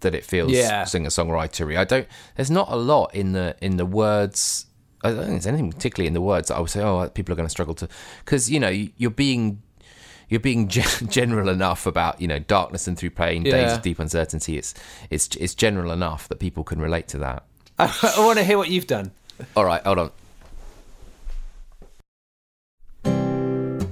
that it feels Yeah. singer songwritery. I don't. There's not a lot in the in the words. I don't think there's anything particularly in the words that I would say. Oh, people are going to struggle to because you know you're being you're being gen- general enough about you know darkness and through pain, days of deep uncertainty. It's it's it's general enough that people can relate to that. I, want to hear what you've done. All right, hold on.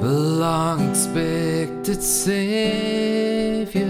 The long expected Savior,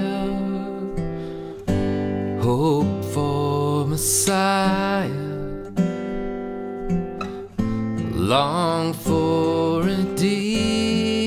hope for Messiah, long for a Redeemer,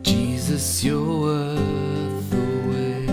Jesus, you're worth the wait.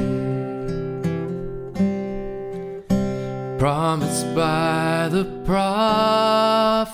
Promised by the prophets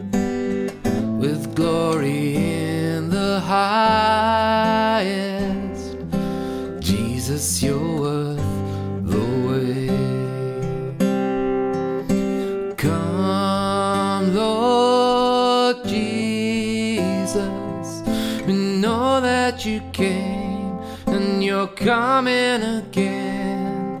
coming again.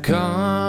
Come,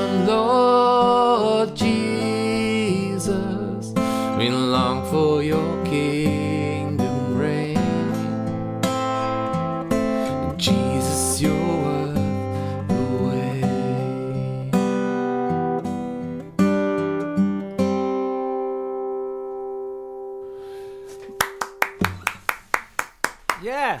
Yeah.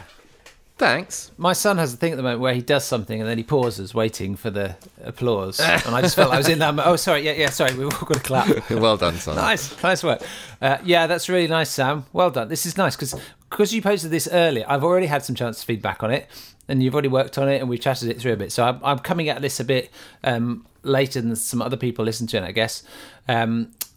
Thanks. My son has a thing at the moment where he does something and then he pauses, waiting for the applause. and I just felt I was in that. Mo- oh, sorry. Yeah, yeah. Sorry. We've all got to clap. well done, son. nice, nice work. Uh, yeah, that's really nice, Sam. Well done. This is nice because because you posted this earlier, I've already had some chance to feedback on it, and you've already worked on it, and we've chatted it through a bit. So I'm, I'm coming at this a bit um, later than some other people listen to it, I guess. Um,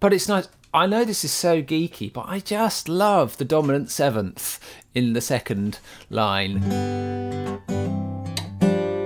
but it's nice. I know this is so geeky, but I just love the dominant seventh in the second line.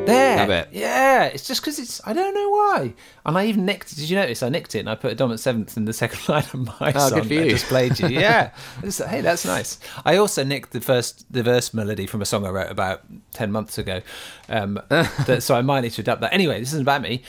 There, That bit. yeah. It's just because it's. I don't know why. And I even nicked. Did you notice? I nicked it and I put a dominant seventh in the second line of my Oh, song. good for that I just played you. Yeah. I just hey, that's nice. I also nicked the first the verse melody from a song I wrote about ten months ago. Um, that, so I might need to adapt that. Anyway, this isn't about me.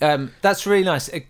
Um, that's really nice. It-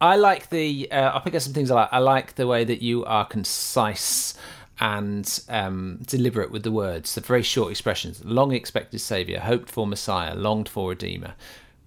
I like the. Uh, I'll pick up some things I like. I like the way that you are concise and um, deliberate with the words. The very short expressions: long expected savior, hoped for Messiah, longed for Redeemer,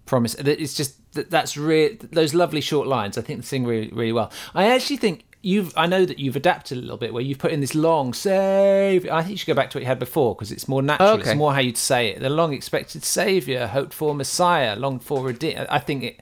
promise. It's just that that's re- those lovely short lines. I think they sing really, really well. I actually think. You've, I know that you've adapted a little bit where you've put in this long save. I think you should go back to what you had before because it's more natural. Okay. It's more how you'd say it. The long expected savior, hoped for Messiah, longed for Redeemer. I think it,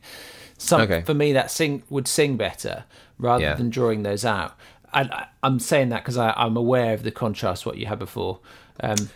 some Okay. for me that sing would sing better rather Yeah. than drawing those out. And I, I'm saying that because I'm aware of the contrast what you had before. Um,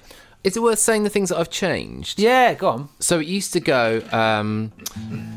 Is it worth saying the things that I've changed? yeah, go on. So it used to go, um,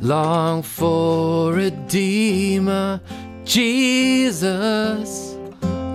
long for Redeemer, Jesus,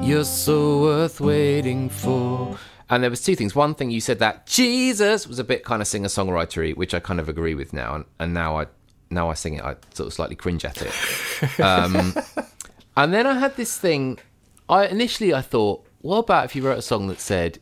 you're so worth waiting for. And there was two things. One thing you said that Jesus was a bit kind of singer songwritery, which I kind of agree with now. And, and now I now I sing it, I sort of slightly cringe at it. Um, and then I had this thing. I initially I thought, what about if you wrote a song that said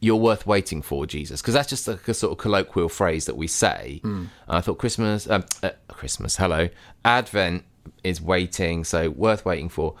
you're worth waiting for, Jesus, because that's just like a sort of colloquial phrase that we say. And I thought Christmas, um, uh, Christmas, hello, Advent is waiting, so worth waiting for.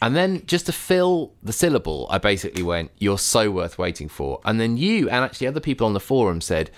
And then just to fill the syllable, I basically went, You're so worth waiting for. And then you and actually other people on the forum said,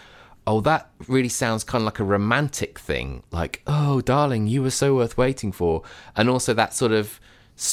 Oh, that really sounds kind of like a romantic thing. Like, oh, darling, you were so worth waiting for. And also that sort of,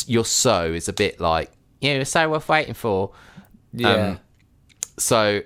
you're so is a bit like, yeah, you're so worth waiting for. Yeah. Um, So,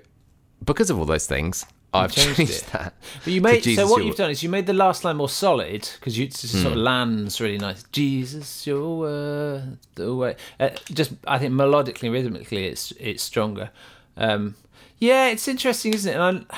because of all those things, I've changed changed, it. that. But you made so what you've done is you made the last line more solid because you just sort of Hmm. lands really nice. Jesus, you're the wait. Uh, just I think melodically, rhythmically, it's it's stronger. Um, yeah, it's interesting, isn't it? And I,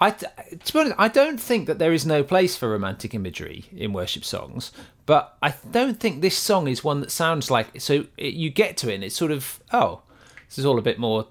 I, to be honest, I don't think that there is no place for romantic imagery in worship songs, but I don't think this song is one that sounds like. So it, you get to it, and it's sort of oh, this is all a bit more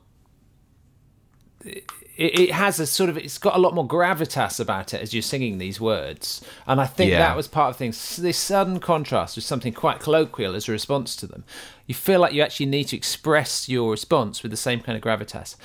it, it has a sort of it's got a lot more gravitas about it as you're singing these words and i think Yeah. that was part of things this sudden contrast with something quite colloquial as a response to them you feel like you actually need to express your response with the same kind of gravitas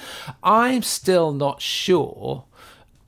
i'm still not sure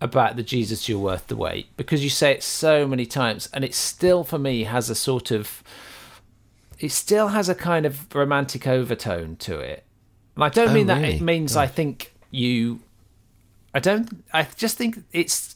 about the jesus you're worth the wait because you say it so many times and it still for me has a sort of it still has a kind of romantic overtone to it. And I don't Oh, mean that it really? means I think you. I don't. I just think it's.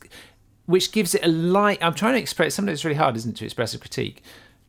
Which gives it a light. I'm trying to express. Something it's really hard, isn't it, to express a critique.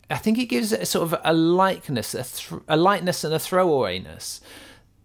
I think it gives it a sort of a likeness, a, thr a lightness and a throwawayness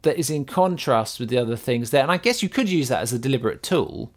that is in contrast with the other things there. And I guess you could use that as a deliberate tool.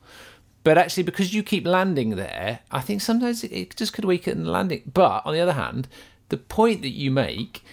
But actually, because you keep landing there, I think sometimes it- just could weaken the landing. But on the other hand, the point that you make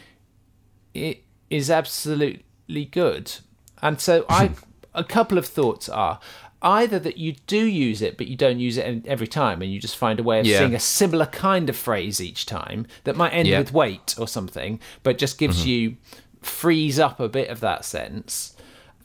it is absolutely good. And so I a couple of thoughts are either that you do use it but you don't use it every time and you just find a way of Yeah. saying a similar kind of phrase each time that might end Yeah. with wait or something but just gives mm-hmm. you frees up a bit of that sense.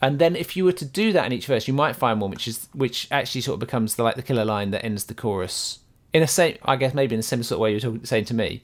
And then if you were to do that in each verse, you might find one which is which actually sort of becomes the like the killer line that ends the chorus in a same I guess maybe in a similar sort of way you're talking, saying to me.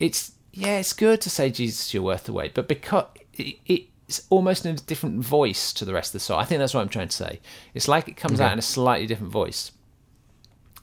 It's yeah, it's good to say Jesus, you're worth the wait, but because it, it's almost in a different voice to the rest of the song. I think that's what I'm trying to say. It's like it comes out in a slightly different voice.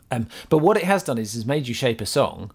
Um, but what it has done is has made you shape a song,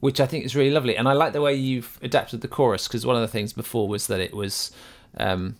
which I think is really lovely. And I like the way you've adapted the chorus because one of the things before was that it was um,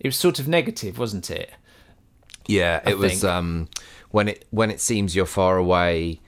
it was sort of negative, wasn't it? Yeah, it was um, when it when it seems you're far away.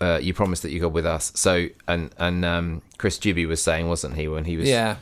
Uh, you promised that you go with us. So and and um, Chris Juby was saying, wasn't he, when he was Yeah.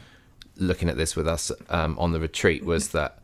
looking at this with us um, on the retreat, was that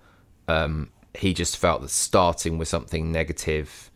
um, he just felt that starting with something negative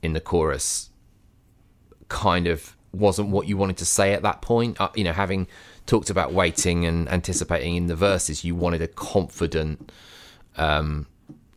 in the chorus kind of wasn't what you wanted to say at that point. Uh, you know, having talked about waiting and anticipating in the verses, you wanted a confident um,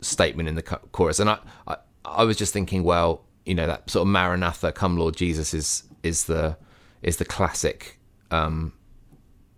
statement in the chorus. And I, I, I was just thinking, well, you know, that sort of Maranatha, come Lord Jesus, is is the is the classic um,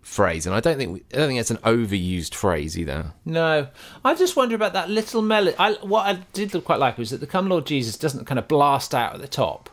phrase, and I don't think we, I don't think it's an overused phrase either. No, I just wonder about that little melody. I, what I did look quite like was that the "Come Lord Jesus" doesn't kind of blast out at the top,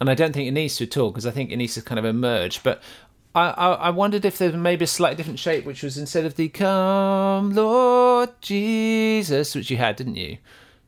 and I don't think it needs to at all because I think it needs to kind of emerge. But I, I, I wondered if there was maybe a slightly different shape, which was instead of the "Come Lord Jesus," which you had, didn't you?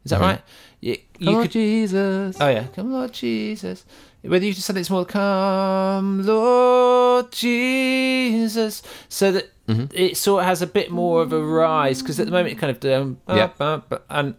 Is that right? You, you Lord could. Jesus. Oh yeah, come Lord Jesus. Whether you just said it's more come Lord Jesus, so that Mm-hmm. it sort of has a bit more of a rise because at the moment it kind of um, Yeah. uh, uh, and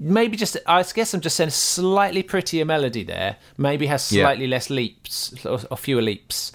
maybe just I guess I'm just saying a slightly prettier melody there. Maybe has Yeah. slightly less leaps or, or fewer leaps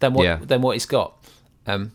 than what Yeah. than what it's got. Um,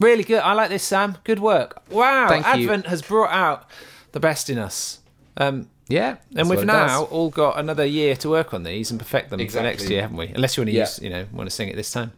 really good. I like this, Sam. Good work. Wow, Thank you. Advent has brought out the best in us. Um, Yeah, and we've now does. all got another year to work on these and perfect them for next year, haven't we? Unless you want to Yeah. use, you know, want to sing it this time.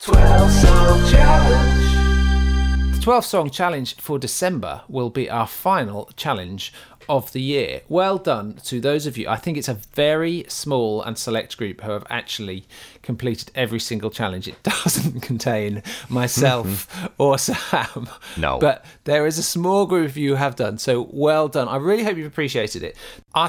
12 song challenge. The 12 song challenge for December will be our final challenge of the year. Well done to those of you. I think it's a very small and select group who have actually completed every single challenge. It doesn't contain myself mm-hmm. or Sam. No. But there is a small group of you who have done. So well done. I really hope you've appreciated it. Our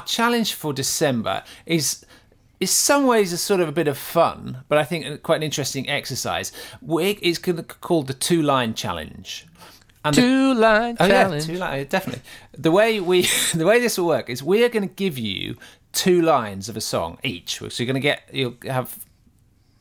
challenge for December is is some ways a sort of a bit of fun, but I think quite an interesting exercise. It's called the two line challenge. And the- two line Oh challenge. yeah, two line, definitely. The way we, the way this will work is we are going to give you two lines of a song each. So you're going to get, you'll have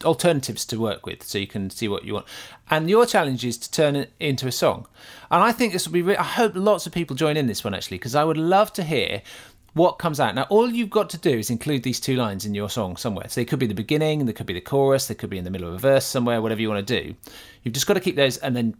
alternatives to work with, so you can see what you want. And your challenge is to turn it into a song. And I think this will be. Re- I hope lots of people join in this one actually, because I would love to hear what comes out. Now, all you've got to do is include these two lines in your song somewhere. So they could be the beginning, they could be the chorus, they could be in the middle of a verse somewhere, whatever you want to do. You've just got to keep those and then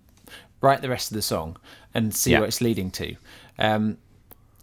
write the rest of the song and see Yeah. what it's leading to. Um,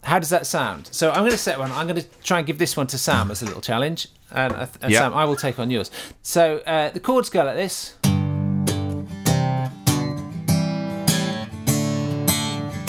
how does that sound? So I'm going to set one. I'm going to try and give this one to Sam as a little challenge, and, uh, and Yeah. Sam, I will take on yours. So uh, the chords go like this.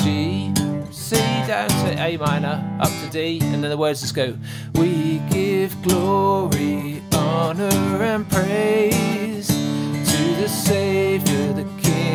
G, C down to A minor, up to D, and then the words just go. We give glory, honor, and praise to the Savior, the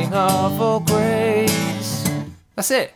Of all grace. That's it.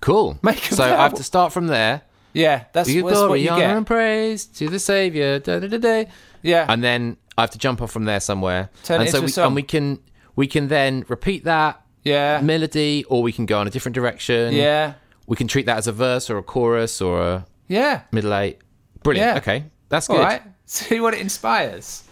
Cool. Make so I have to start from there. Yeah, that's, give that's what you honor, get. and praise to the Savior. Da, da, da, da. Yeah, And then I have to jump off from there somewhere. Turn it and so we. And we can we can then repeat that yeah, melody, or we can go in a different direction. yeah, We can treat that as a verse or a chorus or a yeah. middle eight. Brilliant. Yeah. Okay, that's All good. right. See what it inspires.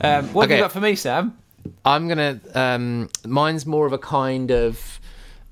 Um, what have you got for me, Sam? I'm gonna. Um, mine's more of a kind of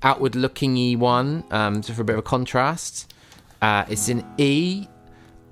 outward-looking-y one, um, so for a bit of a contrast. Uh, it's an E.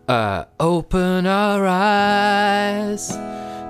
Uh, open our eyes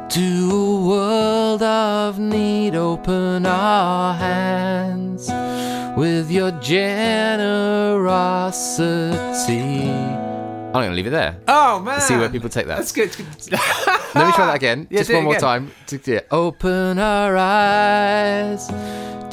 to a world of need. Open our hands with your generosity. I'm gonna leave it there. Oh man, See where people take that. That's good. Let me try that again. Yeah, Just one more again. time. To- yeah. Open our eyes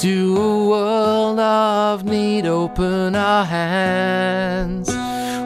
to a world of need. Open our hands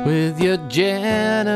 with your generosity.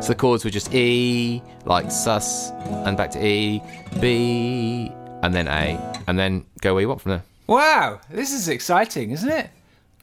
So the chords were just E, like sus, and back to E, B, and then A, and then go where you want from there. Wow, this is exciting, isn't it?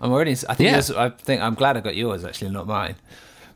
I'm already. I think. Yeah. I think I'm glad I got yours actually, not mine.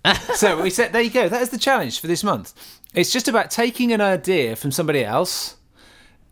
so we said, there you go. That is the challenge for this month. It's just about taking an idea from somebody else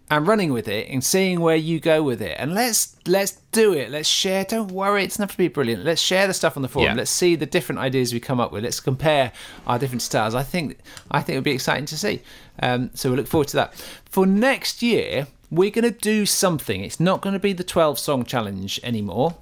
and running with it and seeing where you go with it. And let's let's do it. Let's share. Don't worry, it's not to be brilliant. Let's share the stuff on the forum. Yeah. Let's see the different ideas we come up with. Let's compare our different styles. I think I think it would be exciting to see. Um, so we look forward to that. For next year, we're going to do something. It's not going to be the 12 song challenge anymore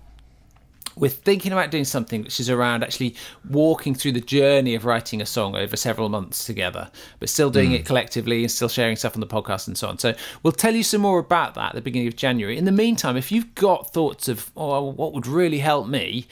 we're thinking about doing something which is around actually walking through the journey of writing a song over several months together, but still doing it mm. collectively and still sharing stuff on the podcast and so on. So we'll tell you some more about that at the beginning of January. In the meantime, if you've got thoughts of oh, what would really help me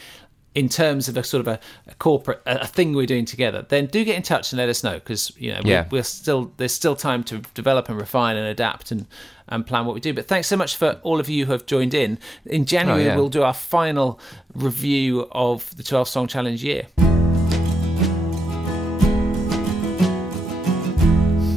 in terms of a sort of a, a corporate a, a thing we're doing together, then do get in touch and let us know because you know Yeah. we're, we're still there's still time to develop and refine and adapt and and plan what we do. But thanks so much for all of you who have joined in. In January, Oh, yeah. we'll do our final review of the 12 song challenge year.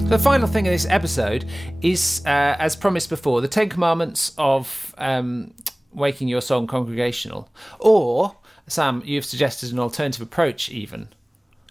The final thing in this episode is, uh, as promised before, the Ten Commandments of um, making your song congregational. Or, Sam, you've suggested an alternative approach, even.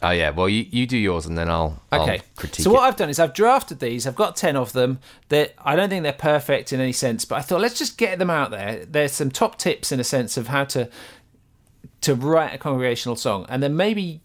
Oh yeah. Well, you, you do yours, and then I'll, Okay. I'll critique so what it. I've done is I've drafted these. I've got ten of them. That I don't think they're perfect in any sense, but I thought let's just get them out there. There's some top tips in a sense of how to to write a congregational song, and then maybe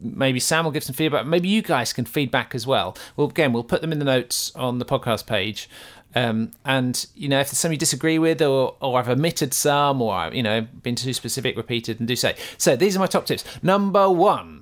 maybe Sam will give some feedback. Maybe you guys can feedback as well. Well, again, we'll put them in the notes on the podcast page. Um, and you know, if there's some you disagree with, or or I've omitted some, or you know, been too specific, repeated, and do say. So these are my top tips. Number one.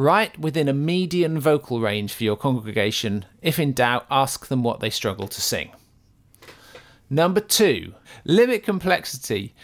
Write within a median vocal range for your congregation. If in doubt, ask them what they struggle to sing. Number two, limit complexity.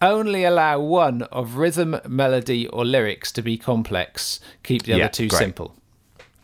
Only allow one of rhythm, melody, or lyrics to be complex. Keep the Yeah, other two great. simple.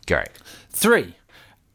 Great. Three,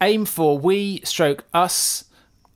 aim for we stroke us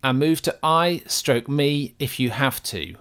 and move to I stroke me if you have to.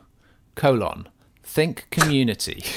Colon. Think community.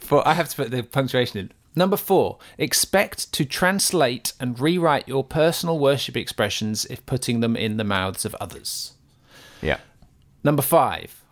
For I have to put the punctuation in. Number four, expect to translate and rewrite your personal worship expressions if putting them in the mouths of others. Yeah. Number five,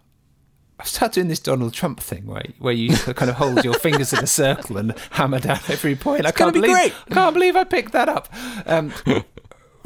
I've started doing this Donald Trump thing where, where you kind of hold your fingers in a circle and hammer down every point. I can't be believe great. I can't believe I picked that up. Um,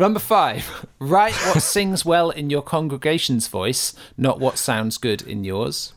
number five, write what sings well in your congregation's voice, not what sounds good in yours.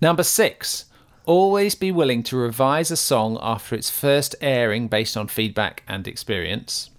Number six, Always be willing to revise a song after its first airing based on feedback and experience.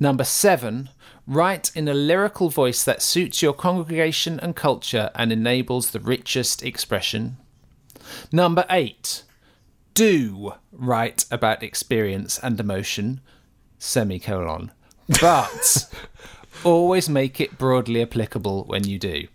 Number seven, write in a lyrical voice that suits your congregation and culture and enables the richest expression. Number eight, do write about experience and emotion, semicolon, but always make it broadly applicable when you do.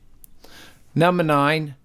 Number nine,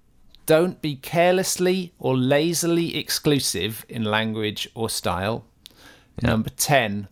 don't be carelessly or lazily exclusive in language or style. Number 10,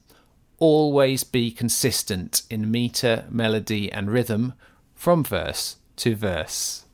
always be consistent in meter, melody, and rhythm from verse to verse.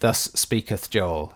Thus speaketh Joel.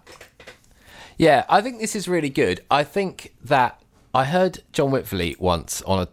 Yeah, I think this is really good. I think that I heard John Witvliet once on a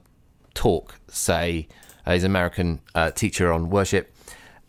talk say, uh, he's an American uh, teacher on worship,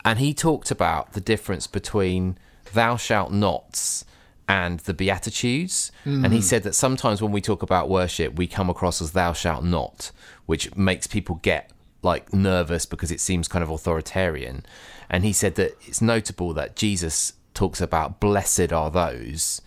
and he talked about the difference between thou shalt nots and the Beatitudes. And he said that sometimes when we talk about worship, we come across as thou shalt not, which makes people get like nervous because it seems kind of authoritarian. And he said that it's notable that Jesus talks about blessed are those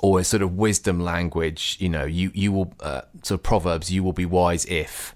or a sort of wisdom language. You know, you you will uh, sort of proverbs. You will be wise if.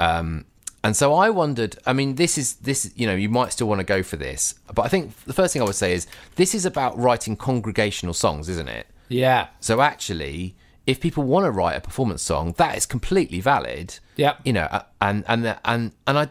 Um, and so I wondered. I mean, this is this. You know, you might still want to go for this, but I think the first thing I would say is this is about writing congregational songs, isn't it? Yeah. So actually, if people want to write a performance song, that is completely valid. Yeah. You know, uh, and and and and I,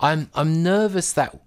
I'm I'm nervous that,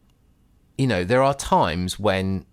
you know, there are times when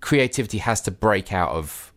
creativity has to break out of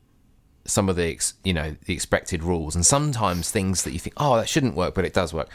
some of the ex, you know the expected rules, and sometimes things that you think, oh, that shouldn't work, but it does work.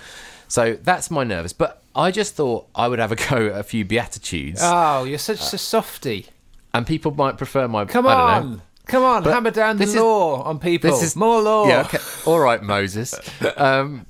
So that's my nervous. But I just thought I would have a go at a few beatitudes, Oh, you're such a softy. and people might prefer my. Come on. know. Come on, hammer down the is- law on people. This is More law. Yeah. Okay. All right, Moses. Um,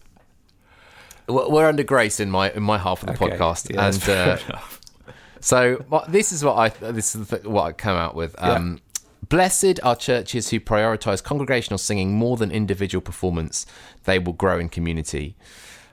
we're under grace in my in my half of the Okay. podcast, Yeah, and uh. So what, this is what I this is the, what I come out with. Um, Blessed are churches who prioritize congregational singing more than individual performance. They will grow in community.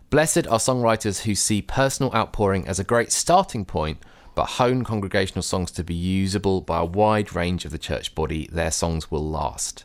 Blessed are songwriters who see personal outpouring as a great starting point, but hone congregational songs to be usable by a wide range of the church body. Their songs will last.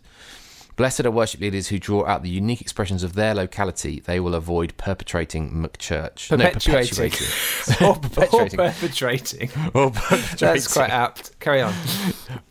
Blessed are worship leaders who draw out the unique expressions of their locality. They will avoid perpetrating McChurch. No, Perpetuating. perpetuating. or, perpetrating. or perpetrating. That's quite apt. Carry on.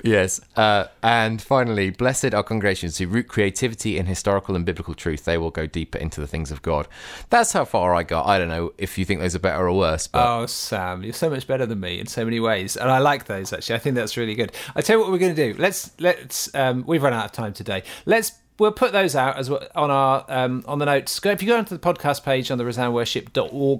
Yes. Uh, and finally, blessed are congregations who root creativity in historical and biblical truth. They will go deeper into the things of God. That's how far I got. I don't know if you think those are better or worse, but Oh, Sam, you're so much better than me in so many ways, and I like those actually. I think that's really good. I tell you what we're going to do. Let's let's um, we've run out of time today. Let's we'll put those out as well on our um, on the notes. Go if you go onto the podcast page on the resoundworship.org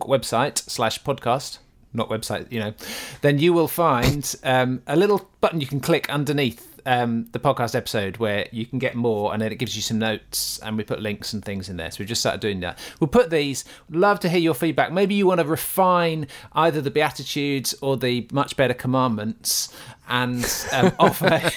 website slash podcast. Not website, you know, then you will find um, a little button you can click underneath um, the podcast episode where you can get more, and then it gives you some notes, and we put links and things in there. So we just started doing that. We'll put these. Love to hear your feedback. Maybe you want to refine either the beatitudes or the much better commandments, and um, offer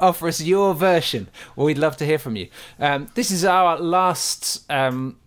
offer us your version. Well, we'd love to hear from you. Um, this is our last. Um,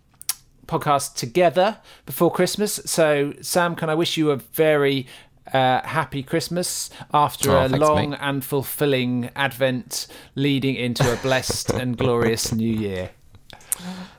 podcast together before Christmas. So, Sam, can I wish you a very uh, happy Christmas after Oh, a thanks, long mate. and fulfilling Advent leading into a blessed and glorious new year.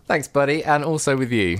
thanks, buddy. And also with you.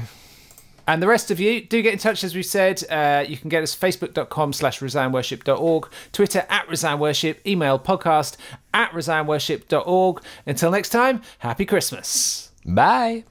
And the rest of you, do get in touch, as we said. Uh, you can get us facebook.com slash resoundworship.org, Twitter at resoundworship, email podcast at resoundworship.org. Until next time, happy Christmas. Bye.